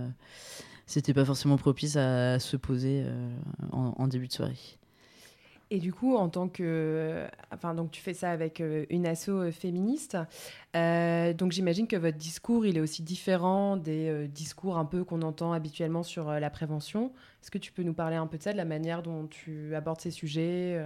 c'était pas forcément propice à se poser en, début de soirée. Et du coup, en tant que, enfin, donc tu fais ça avec euh, une asso euh, féministe. Euh, donc j'imagine que votre discours, il est aussi différent des discours un peu qu'on entend habituellement sur la prévention. Est-ce que tu peux nous parler un peu de ça, de la manière dont tu abordes ces sujets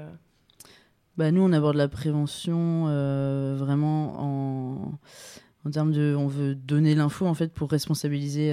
Bah nous, on aborde la prévention vraiment en en termes de on veut donner l'info en fait pour responsabiliser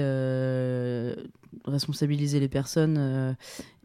responsabiliser les personnes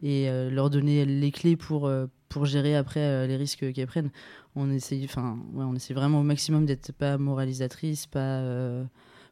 et leur donner les clés pour pour gérer après euh, les risques qu'elles prennent. On essaye, enfin, ouais, on essaie vraiment au maximum d'être pas moralisatrice, pas, euh,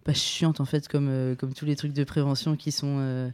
pas chiante en fait, comme, euh, comme tous les trucs de prévention qui sont,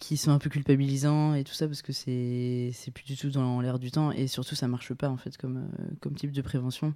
qui sont un peu culpabilisants et tout ça, parce que c'est, c'est plus du tout dans l'air du temps et surtout ça marche pas en fait comme, comme type de prévention.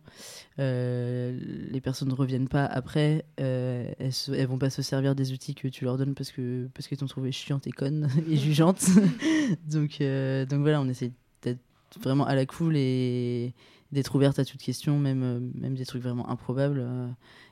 les personnes ne reviennent pas après, elles, elles vont pas se servir des outils que tu leur donnes parce que parce qu'elles t'ont trouvé chiante et conne et jugeante. donc, donc voilà, on essaie d'être vraiment à la cool et d'être ouverte à toute question, même, euh, même des trucs vraiment improbables. Euh,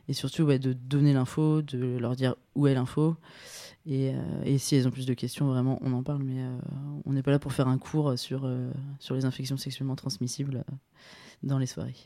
et surtout, ouais, de donner l'info, de leur dire où est l'info. Et, euh, et, si elles ont plus de questions, vraiment, on en parle. Mais on n'est pas là pour faire un cours sur, sur les infections sexuellement transmissibles dans les soirées.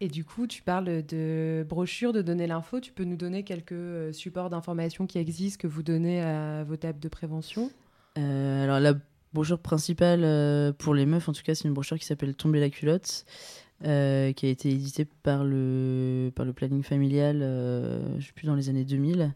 Et du coup, tu parles de brochures, de donner l'info. Tu peux nous donner quelques supports d'information qui existent, que vous donnez à vos tables de prévention? Alors, la brochure principale euh, pour les meufs, en tout cas, c'est une brochure qui s'appelle Tomber la culotte, euh, qui a été éditée par le, par le planning familial, euh, je sais plus, dans les années 2000,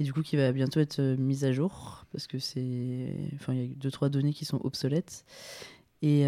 et du coup qui va bientôt être mise à jour, parce que c'est. Enfin, il y a deux, trois données qui sont obsolètes. Et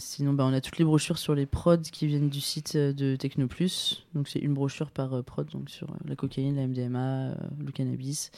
sinon, bah, on a toutes les brochures sur les prods qui viennent du site de Technoplus. Donc, c'est une brochure par prod, donc sur la cocaïne, la MDMA, le cannabis,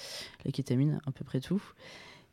la kétamine, à peu près tout.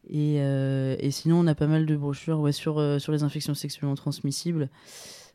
Et, euh, et, sinon, on a pas mal de brochures ouais, sur, euh, sur les infections sexuellement transmissibles.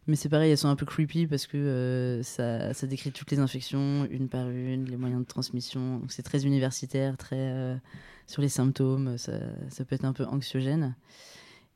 Mais c'est pareil, elles sont un peu creepy parce que euh, ça, ça, décrit toutes les infections, une par une, les moyens de transmission. c'est très universitaire, très sur les symptômes. Ça, ça, peut être un peu anxiogène.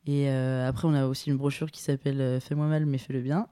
Et après, on a aussi une brochure qui s'appelle Fais-moi mal, mais fais-le bien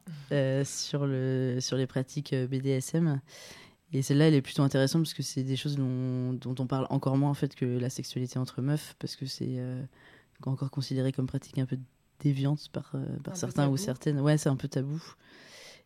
sur, le, sur les pratiques BDSM. Et celle-là, elle est plutôt intéressante parce que c'est des choses dont, on parle encore moins en fait que la sexualité entre meufs, parce que c'est euh, encore considéré comme pratique un peu déviante par, euh, par certains ou certaines. Ouais, c'est un peu tabou.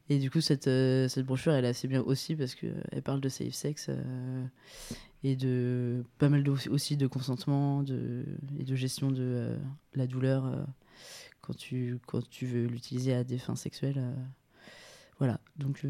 Et du coup, cette, euh, cette brochure, elle est assez bien aussi parce qu'elle parle de safe sex et de pas mal aussi de consentement de, et de gestion de la douleur quand, tu, quand tu veux l'utiliser à des fins sexuelles. voilà, donc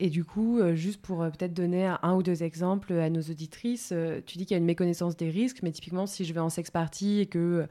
et du coup, euh, juste pour euh, peut-être donner un, ou deux exemples à nos auditrices, euh, tu dis qu'il y a une méconnaissance des risques, mais typiquement, si je vais en sex party et que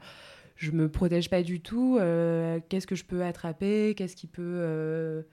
je me protège pas du tout, qu'est-ce que je peux attraper Qu'est-ce qui peut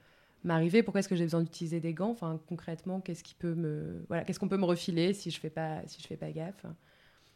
m'arriver Pourquoi est-ce que j'ai besoin d'utiliser des gants Enfin, concrètement, qu'est-ce qui peut me, voilà, qu'est-ce qu'on peut me refiler si je fais pas, si je fais pas gaffe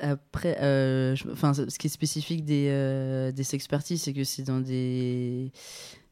après, enfin, ce qui est spécifique des, des sex parties, c'est que c'est dans des,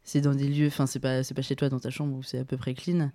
c'est dans des lieux, enfin c'est pas c'est pas chez toi dans ta chambre où c'est à peu près clean.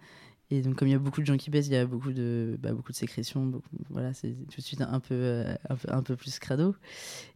Et donc comme il y a beaucoup de gens qui baissent, il y a beaucoup de bah, beaucoup de sécrétions, voilà c'est tout de suite un peu euh, un peu, plus crado.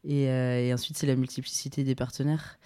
Et, euh, et ensuite c'est la multiplicité des partenaires.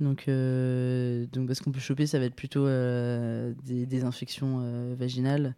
Donc euh, donc bah, ce qu'on peut choper, ça va être plutôt des, infections vaginales.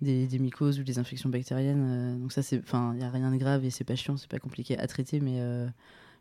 Des, mycoses ou des infections bactériennes. donc ça, c'est, enfin, il y a rien de grave et c'est pas chiant, c'est pas compliqué à traiter, mais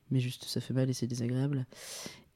mais juste ça fait mal et c'est désagréable.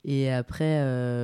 Et après,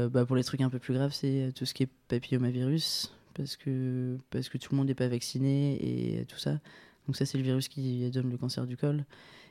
bah, pour les trucs un peu plus graves, c'est tout ce qui est papillomavirus, parce que, parce que tout le monde n'est pas vacciné et tout ça. Donc ça, c'est le virus qui donne le cancer du col.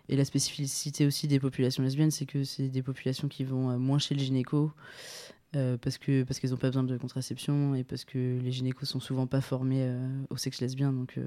Et la spécificité aussi des populations lesbiennes, c'est que c'est des populations qui vont euh, moins chez le gynéco euh, parce que parce qu'elles n'ont pas besoin de contraception et parce que les gynécos sont souvent pas formés euh, au sexe lesbien, donc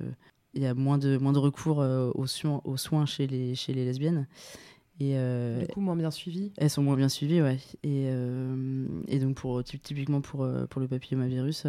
il y a moins de moins de recours aux soins aux soins chez les chez les lesbiennes. Et euh, du coup, moins bien suivies Elles sont moins bien suivies, ouais. Et, euh, et donc, pour, typiquement pour, euh, pour le papillomavirus,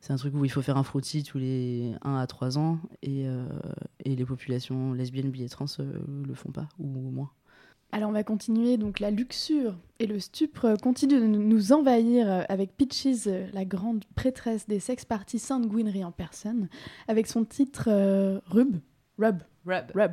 c'est un truc où il faut faire un frottis tous les 1 à 3 ans. Et, et les populations lesbiennes, bi et trans le font pas, ou moins. Alors on va continuer, donc la luxure et le stupre continuent de nous envahir avec Peaches, la grande prêtresse des sex parties Sainte Gouinerie en personne, avec son titre Rub, Rub, Rub, Rub,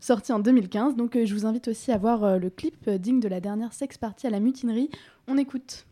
sorti en 2015. Donc euh, je vous invite aussi à voir euh, le clip euh, digne de la dernière sex party à la mutinerie. On écoute.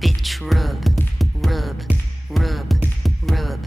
Bitch rub, rub, rub, rub,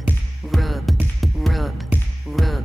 rub, rub, rub,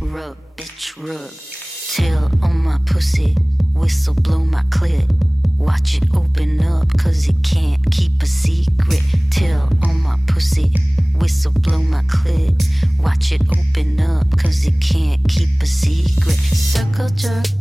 rub, bitch rub. Tail on my pussy, whistle blow my clit. Watch it open up, cause it can't keep a secret. Tail on my pussy, whistle blow my clit. Watch it open up, cause it can't keep a secret. Circle jerk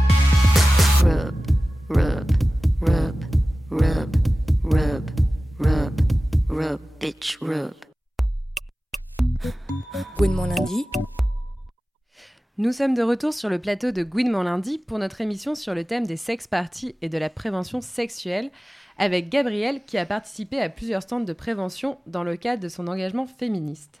sommes de retour sur le plateau de Gouinement lundi pour notre émission sur le thème des sex parties et de la prévention sexuelle avec Gabrielle qui a participé à plusieurs stands de prévention dans le cadre de son engagement féministe.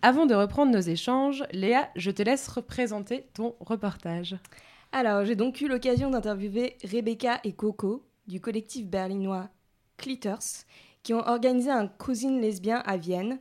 Avant de reprendre nos échanges, Léa, je te laisse représenter ton reportage. Alors, j'ai donc eu l'occasion d'interviewer Rebecca et Coco du collectif berlinois Clitters, qui ont organisé un cruising lesbien à Vienne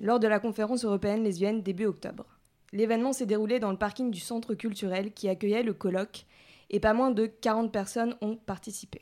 lors de la conférence européenne lesbienne début octobre. L'événement s'est déroulé dans le parking du centre culturel qui accueillait le colloque et pas moins de 40 personnes ont participé.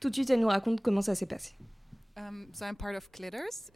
Tout de suite, elle nous raconte comment ça s'est passé. Um,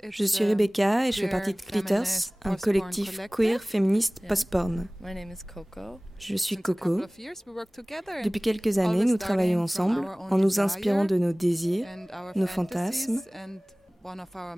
je suis Rebecca et je fais partie de Clitters, un collectif queer féministe post-porn. Je suis Coco. Depuis quelques années, nous travaillons ensemble en nous inspirant de nos désirs, nos fantasmes,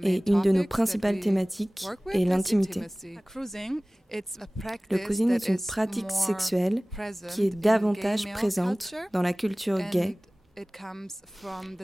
et une de nos principales thématiques est l'intimité. Le cruising est une pratique sexuelle qui est davantage présente dans la culture gay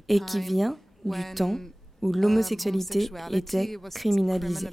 et qui vient du temps où l'homosexualité était criminalisée.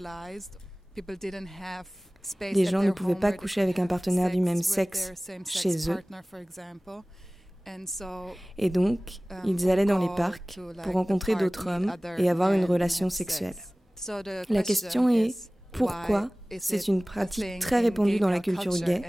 Les gens ne pouvaient pas coucher avec un partenaire du même sexe chez eux. Et donc, ils allaient dans les parcs pour rencontrer d'autres hommes et avoir une relation sexuelle. La question est pourquoi c'est une pratique très répandue dans la culture gay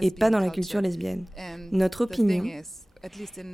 et pas dans la culture lesbienne. Notre opinion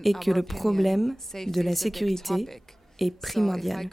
est que le problème de la sécurité est primordial.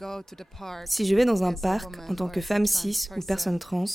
Si je vais dans un parc en tant que femme cis ou personne trans,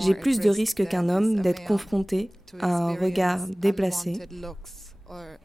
j'ai plus de risques qu'un homme d'être confronté à un regard déplacé,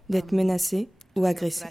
d'être menacé ou agressé.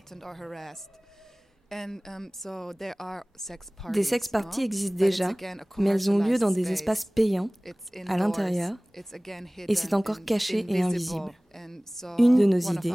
Des sex parties existent déjà, mais elles ont lieu dans des espaces payants, à l'intérieur, et c'est encore caché et invisible. Une de nos idées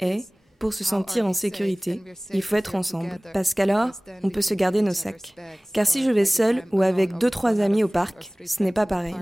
est pour se sentir en sécurité, il faut être ensemble, parce qu'alors, on peut se garder nos sacs. Car si je vais seul ou avec deux, trois amis au parc, ce n'est pas pareil.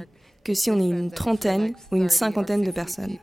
que si on est une trentaine ou une cinquantaine de personnes.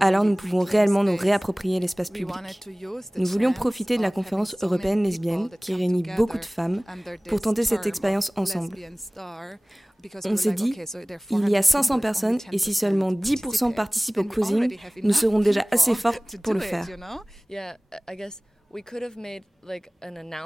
Alors nous pouvons réellement nous réapproprier l'espace public. Nous voulions profiter de la conférence européenne lesbienne qui réunit beaucoup de femmes pour tenter cette expérience ensemble. On s'est dit, il y a 500 personnes et si seulement 10% participent au cruising, nous serons déjà assez fortes pour le faire.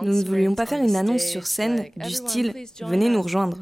Nous ne voulions pas faire une annonce sur scène du style Venez nous rejoindre.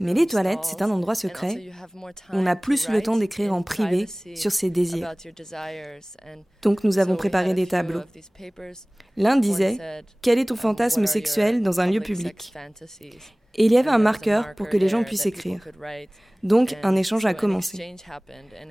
Mais les toilettes, c'est un endroit secret. On a plus le temps d'écrire en privé sur ses désirs. Donc nous avons préparé des tableaux. L'un disait Quel est ton fantasme sexuel dans un lieu public et il y avait un marqueur pour que les gens puissent écrire. Donc un échange a commencé.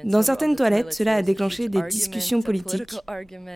Dans certaines toilettes, cela a déclenché des discussions politiques,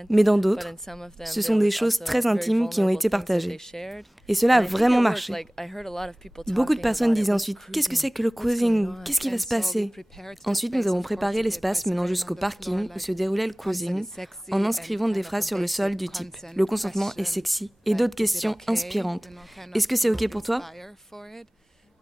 mais dans d'autres, ce sont des choses très intimes qui ont été partagées. Et cela a vraiment marché. Beaucoup de personnes disaient ensuite Qu'est-ce que c'est que le cruising Qu'est-ce qui va se passer? Ensuite, nous avons préparé l'espace menant jusqu'au parking où se déroulait le cruising en inscrivant des phrases sur le sol du type Le consentement est sexy et d'autres questions inspirantes. Est-ce que c'est OK pour toi?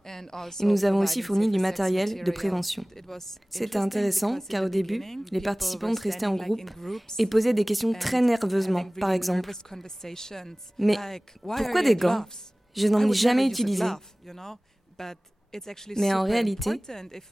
Et nous avons aussi fourni du matériel de prévention. C'était intéressant car au début, les participantes restaient en groupe et posaient des questions très nerveusement, par exemple. Mais pourquoi des gants Je n'en ai jamais utilisé. Mais en réalité,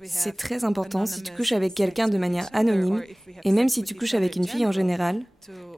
c'est très important si tu couches avec quelqu'un de manière anonyme, et même si tu couches avec une fille en général,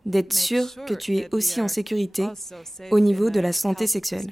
d'être sûr que tu es aussi en sécurité au niveau de la santé sexuelle.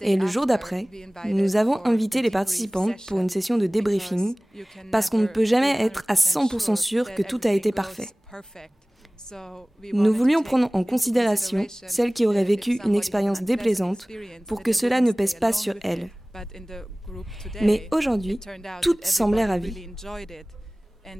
Et le jour d'après, nous avons invité les participantes pour une session de débriefing parce qu'on ne peut jamais être à 100% sûr que tout a été parfait. Nous voulions prendre en considération celles qui auraient vécu une expérience déplaisante pour que cela ne pèse pas sur elles. Mais aujourd'hui, toutes semblaient ravies.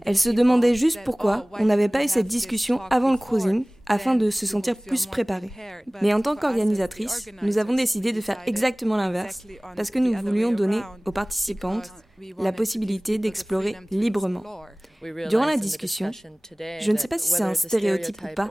Elle se demandait juste pourquoi on n'avait pas eu cette discussion avant le cruising afin de se sentir plus préparée. Mais en tant qu'organisatrice, nous avons décidé de faire exactement l'inverse parce que nous voulions donner aux participantes la possibilité d'explorer librement. Durant la discussion, je ne sais pas si c'est un stéréotype ou pas,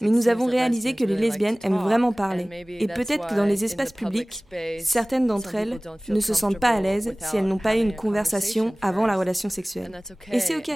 mais nous avons réalisé que les lesbiennes aiment vraiment parler. Et peut-être que dans les espaces publics, certaines d'entre elles ne se sentent pas à l'aise si elles n'ont pas eu une conversation avant la relation sexuelle. Et c'est ok.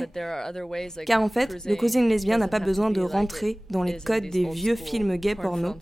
Car en fait, le cruising lesbien n'a pas besoin de rentrer dans les codes des vieux films gays porno.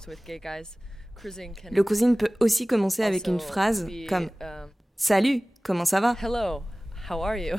Le cruising peut aussi commencer avec une phrase comme um, Salut, comment ça va? Hello, how are you?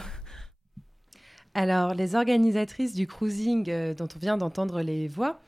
Alors, les organisatrices du cruising euh, dont on vient d'entendre les voix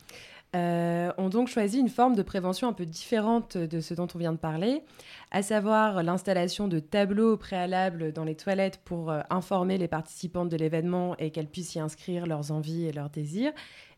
ont donc choisi une forme de prévention un peu différente de ce dont on vient de parler, à savoir l'installation de tableaux préalables dans les toilettes pour informer les participantes de l'événement et qu'elles puissent y inscrire leurs envies et leurs désirs,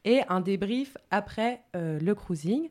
et un débrief après le cruising.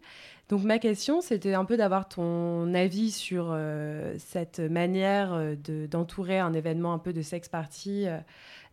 Donc ma question, c'était un peu d'avoir ton avis sur euh, cette manière euh, d'entourer un événement un peu de sex party euh,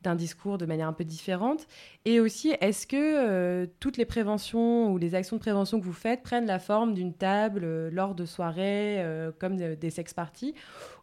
d'un discours de manière un peu différente. Et aussi, est-ce que toutes les préventions ou les actions de prévention que vous faites prennent la forme d'une table lors de soirées comme des sex parties?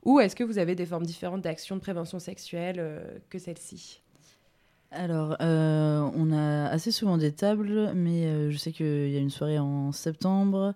Ou est-ce que vous avez des formes différentes d'actions de prévention sexuelle que celle-ci? Alors, euh, on a assez souvent des tables, mais euh, je sais qu'il y a une soirée en septembre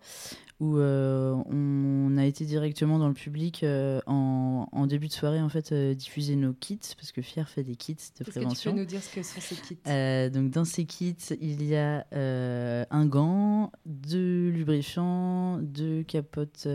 où euh, on a été directement dans le public en, début de soirée en fait diffuser nos kits parce que Fier fait des kits de prévention. Que tu peux nous dire ce que sont ces kits? Donc dans ces kits, il y a un gant, deux lubrifiants, deux capotes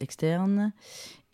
externes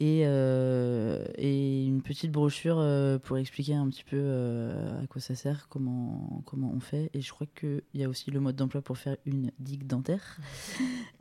et, euh, et une petite brochure euh, pour expliquer un petit peu euh, à quoi ça sert, comment, comment on fait. Et je crois qu'il y a aussi le mode d'emploi pour faire une digue dentaire.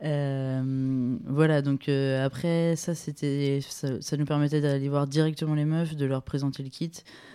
voilà, donc après, ça, c'était, ça, ça, nous permettait d'aller voir directement les meufs, de leur présenter le kit.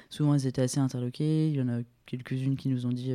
Souvent, elles étaient assez interloquées. Il y en a quelques-unes qui nous ont dit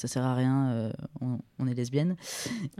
ça sert à rien, euh, on, est lesbienne.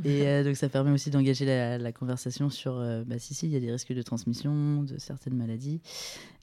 Et euh, donc ça permet aussi d'engager la, conversation sur, euh, bah si, si, il y a des risques de transmission de certaines maladies.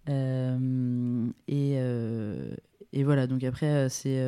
et, et voilà, donc après, c'est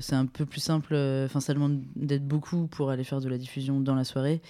c'est un peu plus simple, enfin ça demande d'être beaucoup pour aller faire de la diffusion dans la soirée.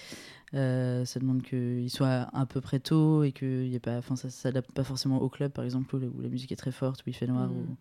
Ça demande qu'il soit à peu près tôt et que y ait pas, ça s'adapte pas forcément au club par exemple où, la musique est très forte, où il fait noir, mm. où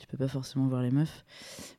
tu peux pas forcément voir les meufs.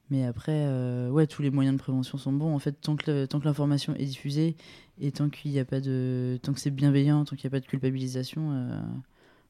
Mais après, euh, ouais, tous les moyens de prévention sont bons. En fait, tant que l'information est diffusée et tant qu'il n'y a pas de, tant que c'est bienveillant, tant qu'il n'y a pas de culpabilisation, euh,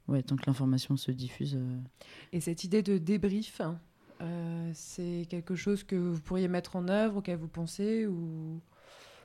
ouais, tant que l'information se diffuse. Euh. Et cette idée de débrief, c'est quelque chose que vous pourriez mettre en œuvre, auquel vous pensez, ou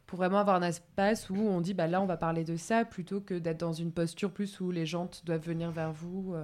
pour vraiment avoir un espace où on dit bah là on va parler de ça plutôt que d'être dans une posture plus où les gens doivent venir vers vous.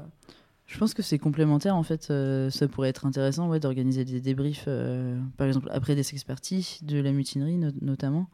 Je pense que c'est complémentaire en fait. Euh, ça pourrait être intéressant ouais, d'organiser des débriefs, euh, par exemple après des expertises de la mutinerie notamment,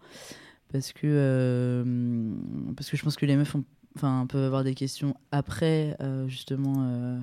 parce que euh, parce que je pense que les meufs peuvent avoir des questions après justement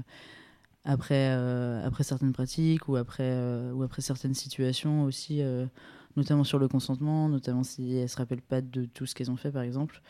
après après certaines pratiques ou après ou après certaines situations aussi, notamment sur le consentement, notamment si elles se rappellent pas de tout ce qu'elles ont fait par exemple.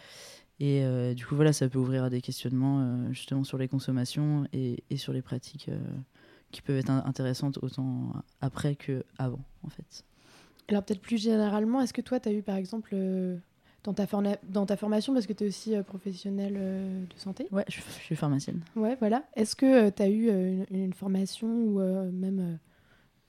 Et euh, du coup, voilà, ça peut ouvrir à des questionnements euh, justement sur les consommations et, et sur les pratiques euh, qui peuvent être intéressantes autant après que avant, en fait. Alors peut-être plus généralement, est-ce que toi, tu as eu par exemple dans ta, dans ta formation, parce que tu es aussi professionnelle de santé? Ouais, je, suis pharmacienne. Ouais, voilà. Est-ce que tu as eu une, une, formation ou même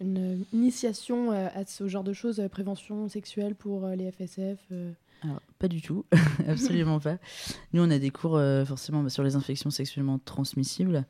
une initiation à ce genre de choses, prévention sexuelle pour les FSF pas du tout, absolument pas. Nous, on a des cours euh, forcément bah, sur les infections sexuellement transmissibles,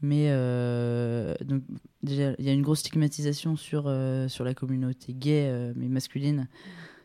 mais euh, déjà, il y a une grosse stigmatisation sur, euh, sur la communauté gay, mais masculine,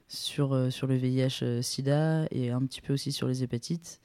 sur, sur le VIH-Sida et un petit peu aussi sur les hépatites.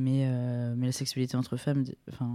Mais, mais la sexualité entre femmes, enfin,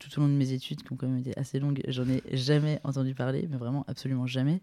tout au long de mes études, qui ont quand même été assez longues, j'en ai jamais entendu parler, mais vraiment absolument jamais.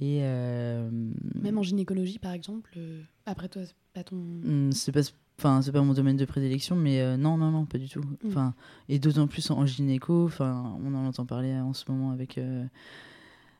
Et euh, Même en gynécologie, par exemple, euh, après toi, c'est pas ton. Hmm, c'est pas, enfin, c'est pas mon domaine de prédilection, mais euh, non, non, non, pas du tout. Mm. Enfin, et d'autant plus en, gynéco, enfin, on en entend parler en ce moment avec.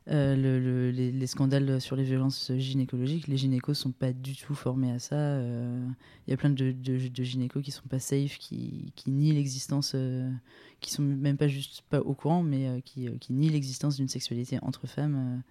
Le, les, scandales sur les violences gynécologiques, les gynécos sont pas du tout formés à ça. Il y a plein de, gynécos qui sont pas safe, qui, nient l'existence, qui sont même pas juste pas au courant, mais qui, qui nient l'existence d'une sexualité entre femmes.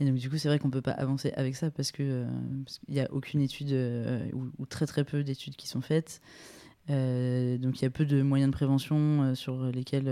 Et donc, du coup, c'est vrai qu'on ne peut pas avancer avec ça parce qu'il euh, n'y a aucune étude euh, ou, très très peu d'études qui sont faites. Euh, donc, il y a peu de moyens de prévention sur lesquels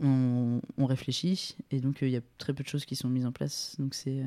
on, réfléchit. Et donc, il y a très peu de choses qui sont mises en place. Donc, c'est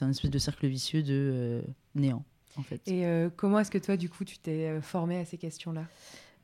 un espèce de cercle vicieux de néant, en fait. Et comment est-ce que toi, du coup, tu t'es formé à ces questions-là?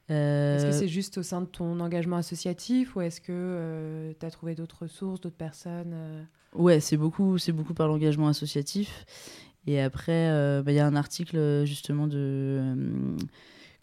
Est-ce que c'est juste au sein de ton engagement associatif ou est-ce que tu as trouvé d'autres sources, d'autres personnes Ouais, c'est beaucoup, c'est beaucoup par l'engagement associatif. Et après, euh, bah, il y a un article justement de euh,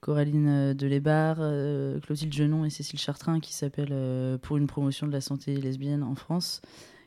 Coraline Delébar, euh, Clotilde Genon et Cécile Chartrain qui s'appelle Pour une promotion de la santé lesbienne en France,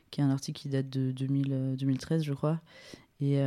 qui est un article qui date de 2013, je crois. et,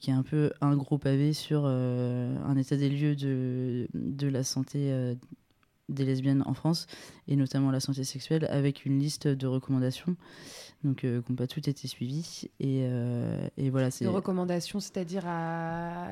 qui est un peu un gros pavé sur un état des lieux de la santé des lesbiennes en France, et notamment la santé sexuelle, avec une liste de recommandations donc euh, qui n'ont pas toutes été suivies. Et, euh, et voilà, c'est... Recommandations, c'est-à-dire à,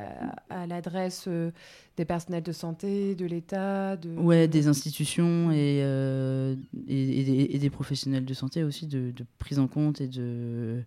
à l'adresse euh, des personnels de santé, de l'État de... Ouais, des institutions et, et, et, des, professionnels de santé aussi, de, de prise en compte et de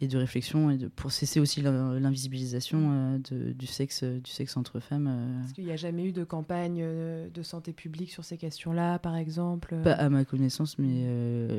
et de réflexion et de, pour cesser aussi l'invisibilisation euh, du, sexe, du sexe entre femmes. Euh. Est-ce qu'il n'y a jamais eu de campagne euh, de santé publique sur ces questions-là, par exemple Pas à ma connaissance, mais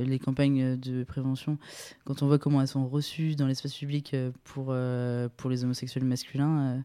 les campagnes de prévention, quand on voit comment elles sont reçues dans l'espace public pour, pour les homosexuels masculins,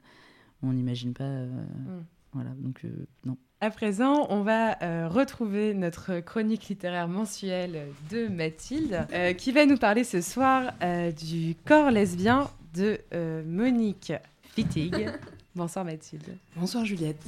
on n'imagine pas. Mm. Voilà, donc non. À présent, on va euh, retrouver notre chronique littéraire mensuelle de Mathilde, euh, qui va nous parler ce soir euh, du corps lesbien de Monique Fittig. Bonsoir Mathilde. Bonsoir Juliette.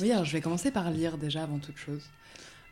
Oui, alors je vais commencer par lire déjà avant toute chose.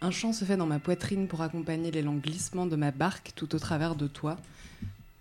Un chant se fait dans ma poitrine pour accompagner les longs glissements de ma barque tout au travers de toi.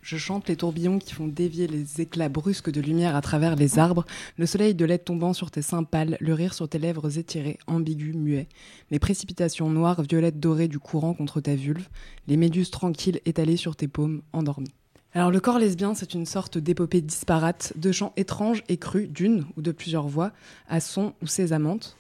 Je chante les tourbillons qui font dévier les éclats brusques de lumière à travers les arbres, le soleil de lait tombant sur tes seins pâles, le rire sur tes lèvres étirées, ambigu, muet, les précipitations noires, violettes dorées du courant contre ta vulve, les méduses tranquilles étalées sur tes paumes, endormies. Alors le corps lesbien, c'est une sorte d'épopée disparate, de chants étranges et crus d'une ou de plusieurs voix, à son ou ses amantes,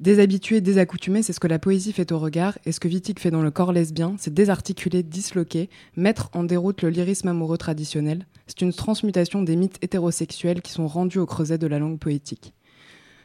Déshabitué, désaccoutumé, c'est ce que la poésie fait au regard, et ce que Wittig fait dans le corps lesbien, c'est désarticuler, disloquer, mettre en déroute le lyrisme amoureux traditionnel. C'est une transmutation des mythes hétérosexuels qui sont rendus au creuset de la langue poétique.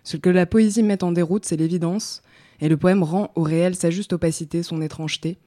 Ce que la poésie met en déroute, c'est l'évidence, et le poème rend au réel sa juste opacité, son étrangeté.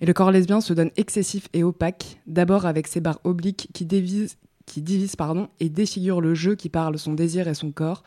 Et le corps lesbien se donne excessif et opaque, d'abord avec ses barres obliques qui, divisent, qui divisent pardon, et défigurent le jeu qui parle son désir et son corps,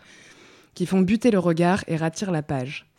qui font buter le regard et rattirent la page.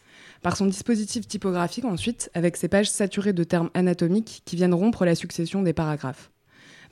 Par son dispositif typographique ensuite, avec ses pages saturées de termes anatomiques qui viennent rompre la succession des paragraphes.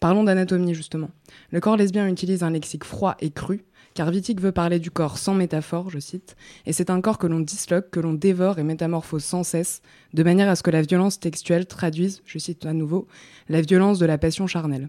Parlons d'anatomie justement. Le corps lesbien utilise un lexique froid et cru, car Wittig veut parler du corps sans métaphore, je cite, et c'est un corps que l'on disloque, que l'on dévore et métamorphose sans cesse, de manière à ce que la violence textuelle traduise, je cite à nouveau, la violence de la passion charnelle.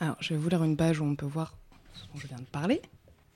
Alors, je vais vous lire une page où on peut voir ce dont je viens de parler.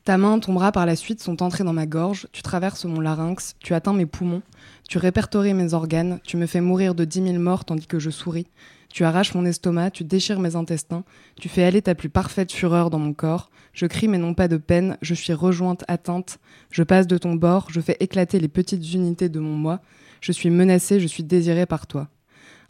Ta main, ton bras par la suite sont entrés dans ma gorge, tu traverses mon larynx, tu atteins mes poumons, tu répertories mes organes, tu me fais mourir de dix mille morts tandis que je souris, tu arraches mon estomac, tu déchires mes intestins, tu fais aller ta plus parfaite fureur dans mon corps, je crie mais non pas de peine, je suis rejointe, atteinte, je passe de ton bord, je fais éclater les petites unités de mon moi, je suis menacée, je suis désirée par toi.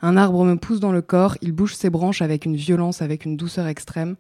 Un arbre me pousse dans le corps, il bouge ses branches avec une violence, avec une douceur extrême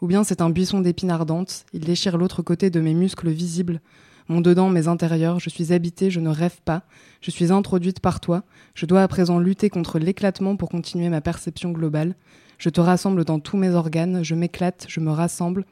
ou bien c'est un buisson d'épines ardentes, il déchire l'autre côté de mes muscles visibles, mon dedans, mes intérieurs, je suis habitée, je ne rêve pas, je suis introduite par toi, je dois à présent lutter contre l'éclatement pour continuer ma perception globale, je te rassemble dans tous mes organes, je m'éclate, je me rassemble,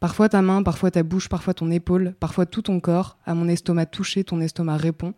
parfois ta main, parfois ta bouche, parfois ton épaule, parfois tout ton corps, à mon estomac touché, ton estomac répond,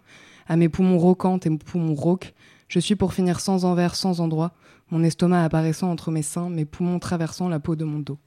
à mes poumons roquants, tes poumons rauques, je suis pour finir sans envers, sans endroit, mon estomac apparaissant entre mes seins, mes poumons traversant la peau de mon dos.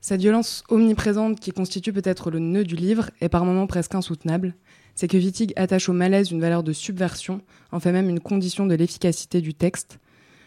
Cette violence omniprésente qui constitue peut-être le nœud du livre est par moments presque insoutenable. C'est que Wittig attache au malaise une valeur de subversion, en fait même une condition de l'efficacité du texte.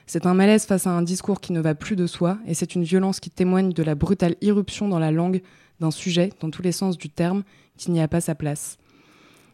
C'est un malaise face à un discours qui ne va plus de soi, et c'est une violence qui témoigne de la brutale irruption dans la langue d'un sujet, dans tous les sens du terme, qui n'y a pas sa place.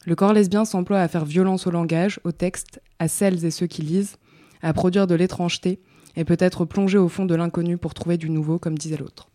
Le corps lesbien s'emploie à faire violence au langage, au texte, à celles et ceux qui lisent, à produire de l'étrangeté, et peut-être plonger au fond de l'inconnu pour trouver du nouveau, comme disait l'autre.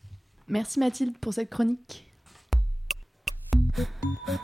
Merci Mathilde pour cette chronique.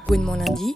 mon lundi.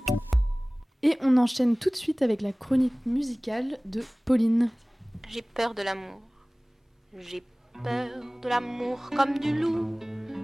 Et on enchaîne tout de suite avec la chronique musicale de Pauline. J'ai peur de l'amour. J'ai peur de l'amour comme du loup.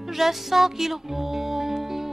Je sens qu'il rôde.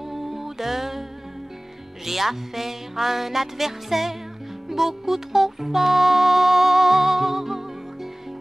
J'ai affaire à un adversaire beaucoup trop fort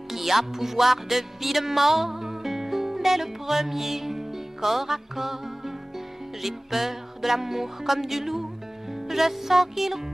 qui a pouvoir de vie de mort dès le premier corps à corps. J'ai peur de l'amour comme du loup, je sens qu'il rôde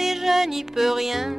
et je n'y peux rien.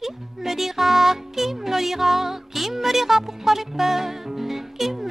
Qui me dira, qui me dira, qui me dira pourquoi j'ai peur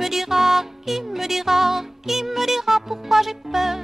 me dira, qui me dira, qui me dira pourquoi j'ai peur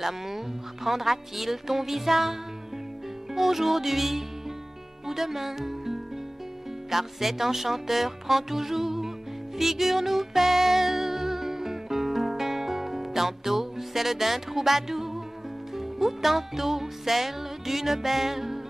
L'amour prendra-t-il ton visage aujourd'hui ou demain? Car cet enchanteur prend toujours figure nouvelle. Tantôt celle d'un troubadour, ou tantôt celle d'une belle.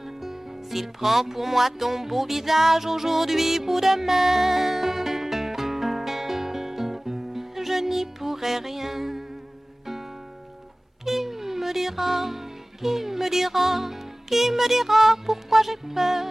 S'il prend pour moi ton beau visage aujourd'hui ou demain, Qui me dira, qui me dira, qui me dira pourquoi j'ai peur?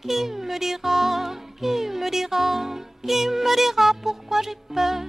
Qui me dira, qui me dira, qui me dira pourquoi j'ai peur?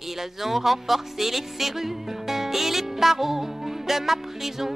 Ils ont renforcé les serrures et les barreaux de ma prison.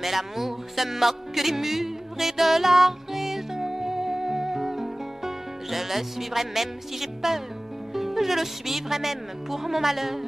Mais l'amour se moque des murs et de la raison. Je le suivrai même si j'ai peur, je le suivrai même pour mon malheur.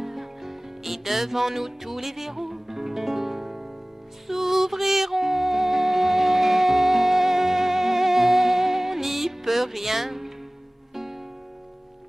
Et devant nous tous les verrous s'ouvriront. N'y peut rien.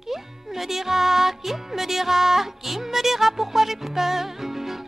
Qui me dira, qui me dira, qui me dira pourquoi j'ai peur?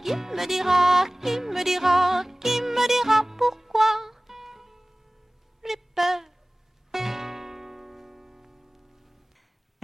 Qui me dira, qui me dira, qui me dira pourquoi?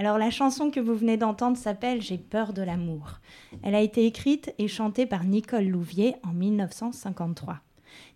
Alors la chanson que vous venez d'entendre s'appelle J'ai peur de l'amour. Elle a été écrite et chantée par Nicole Louvier en 1953.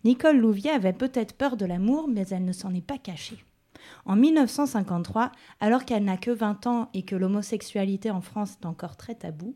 Nicole Louvier avait peut-être peur de l'amour, mais elle ne s'en est pas cachée. En 1953, alors qu'elle n'a que 20 ans et que l'homosexualité en France est encore très tabou,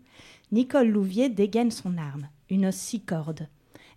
Nicole Louvier dégaine son arme, une six cordes.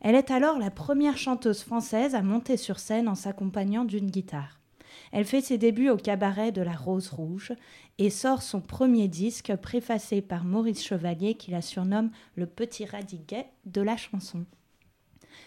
Elle est alors la première chanteuse française à monter sur scène en s'accompagnant d'une guitare. Elle fait ses débuts au cabaret de la Rose Rouge et sort son premier disque préfacé par Maurice Chevalier qui la surnomme le petit radiguet de la chanson.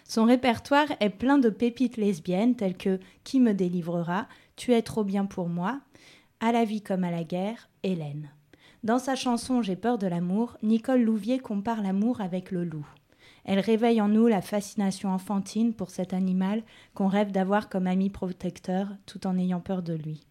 Son répertoire est plein de pépites lesbiennes telles que Qui me délivrera, Tu es trop bien pour moi, À la vie comme à la guerre, Hélène. Dans sa chanson J'ai peur de l'amour, Nicole Louvier compare l'amour avec le loup. Elle réveille en nous la fascination enfantine pour cet animal qu'on rêve d'avoir comme ami protecteur tout en ayant peur de lui.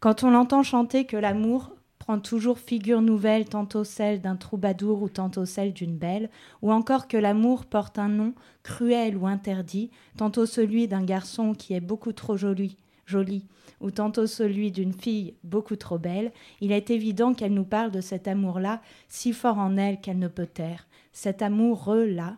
Quand on l'entend chanter que l'amour prend toujours figure nouvelle, tantôt celle d'un troubadour ou tantôt celle d'une belle, ou encore que l'amour porte un nom cruel ou interdit, tantôt celui d'un garçon qui est beaucoup trop joli, joli, ou tantôt celui d'une fille beaucoup trop belle, il est évident qu'elle nous parle de cet amour-là, si fort en elle qu'elle ne peut taire, cet amoureux-là,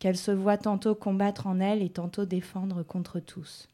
qu'elle se voit tantôt combattre en elle et tantôt défendre contre tous.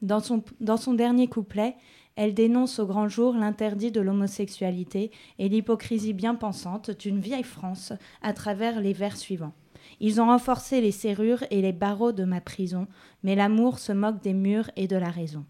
Dans son, dans son dernier couplet, elle dénonce au grand jour l'interdit de l'homosexualité et l'hypocrisie bien pensante d'une vieille France à travers les vers suivants. Ils ont renforcé les serrures et les barreaux de ma prison, mais l'amour se moque des murs et de la raison.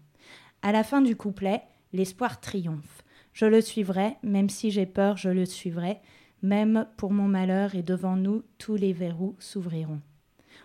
À la fin du couplet, l'espoir triomphe. Je le suivrai, même si j'ai peur, je le suivrai, même pour mon malheur et devant nous, tous les verrous s'ouvriront.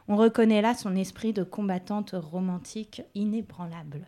On reconnaît là son esprit de combattante romantique inébranlable.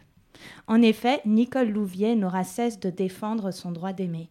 En effet, Nicole Louvier n'aura cesse de défendre son droit d'aimer.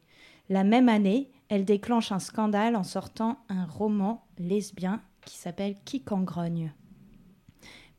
La même année, elle déclenche un scandale en sortant un roman lesbien qui s'appelle Qui grogne.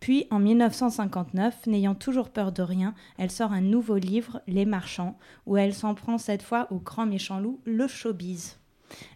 Puis, en 1959, n'ayant toujours peur de rien, elle sort un nouveau livre, Les Marchands, où elle s'en prend cette fois au grand méchant loup, le showbiz.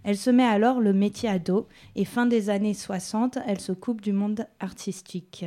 Elle se met alors le métier à dos et fin des années 60, elle se coupe du monde artistique.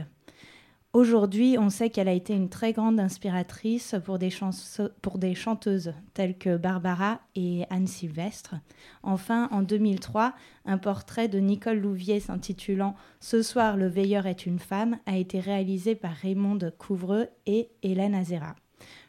Aujourd'hui, on sait qu'elle a été une très grande inspiratrice pour des, chanteuses telles que Barbara et Anne Sylvestre. Enfin, en 2003, un portrait de Nicole Louvier s'intitulant Ce soir, le veilleur est une femme a été réalisé par Raymond Couvreux et Hélène Azera.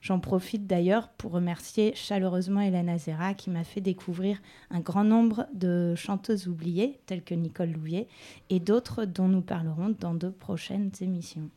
J'en profite d'ailleurs pour remercier chaleureusement Hélène Azera qui m'a fait découvrir un grand nombre de chanteuses oubliées, telles que Nicole Louvier, et d'autres dont nous parlerons dans de prochaines émissions.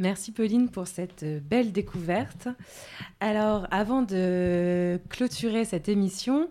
Merci Pauline pour cette euh, belle découverte. Alors, avant de clôturer cette émission,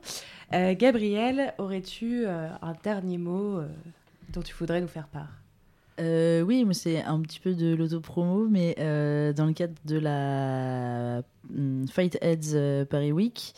euh, Gabriel, aurais-tu euh, un dernier mot dont tu voudrais nous faire part? Oui, mais c'est un petit peu de l'autopromo, mais dans le cadre de la mm, Fight Heads Paris Week,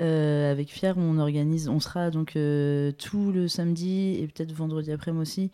avec Fier, on organise, on sera donc tout le samedi et peut-être vendredi après-midi aussi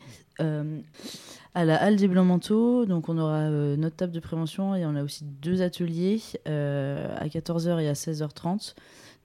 à la Halle des Blancs-Manteaux. Donc, on aura euh, notre table de prévention et on a aussi deux ateliers euh, à 14h et à 16h30.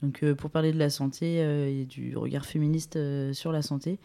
Donc, euh, pour parler de la santé et du regard féministe sur la santé.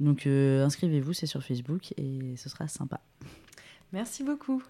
Donc, inscrivez-vous, c'est sur Facebook et ce sera sympa. Merci beaucoup.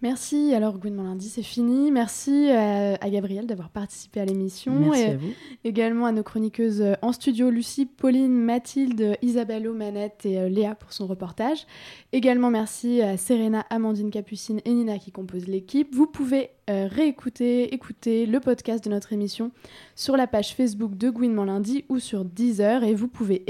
Merci. Alors, Gouinement lundi, c'est fini. Merci à, à Gabriel d'avoir participé à l'émission. Merci à vous. Également à nos chroniqueuses en studio, Lucie, Pauline, Mathilde, Isabelle Manette et Léa pour son reportage. Également merci à Serena, Amandine Capucine et Nina qui composent l'équipe. Vous pouvez réécouter, écouter le podcast de notre émission sur la page Facebook de Gouinement lundi ou sur Deezer. Et vous pouvez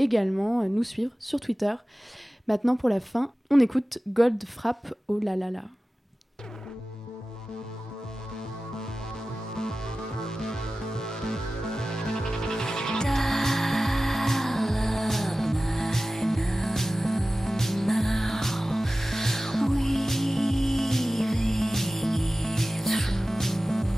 également nous suivre sur Twitter. Maintenant, pour la fin, on écoute Gold Frappe Oh la la la.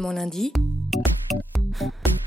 Lundi,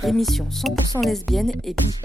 émission 100% lesbienne et bi.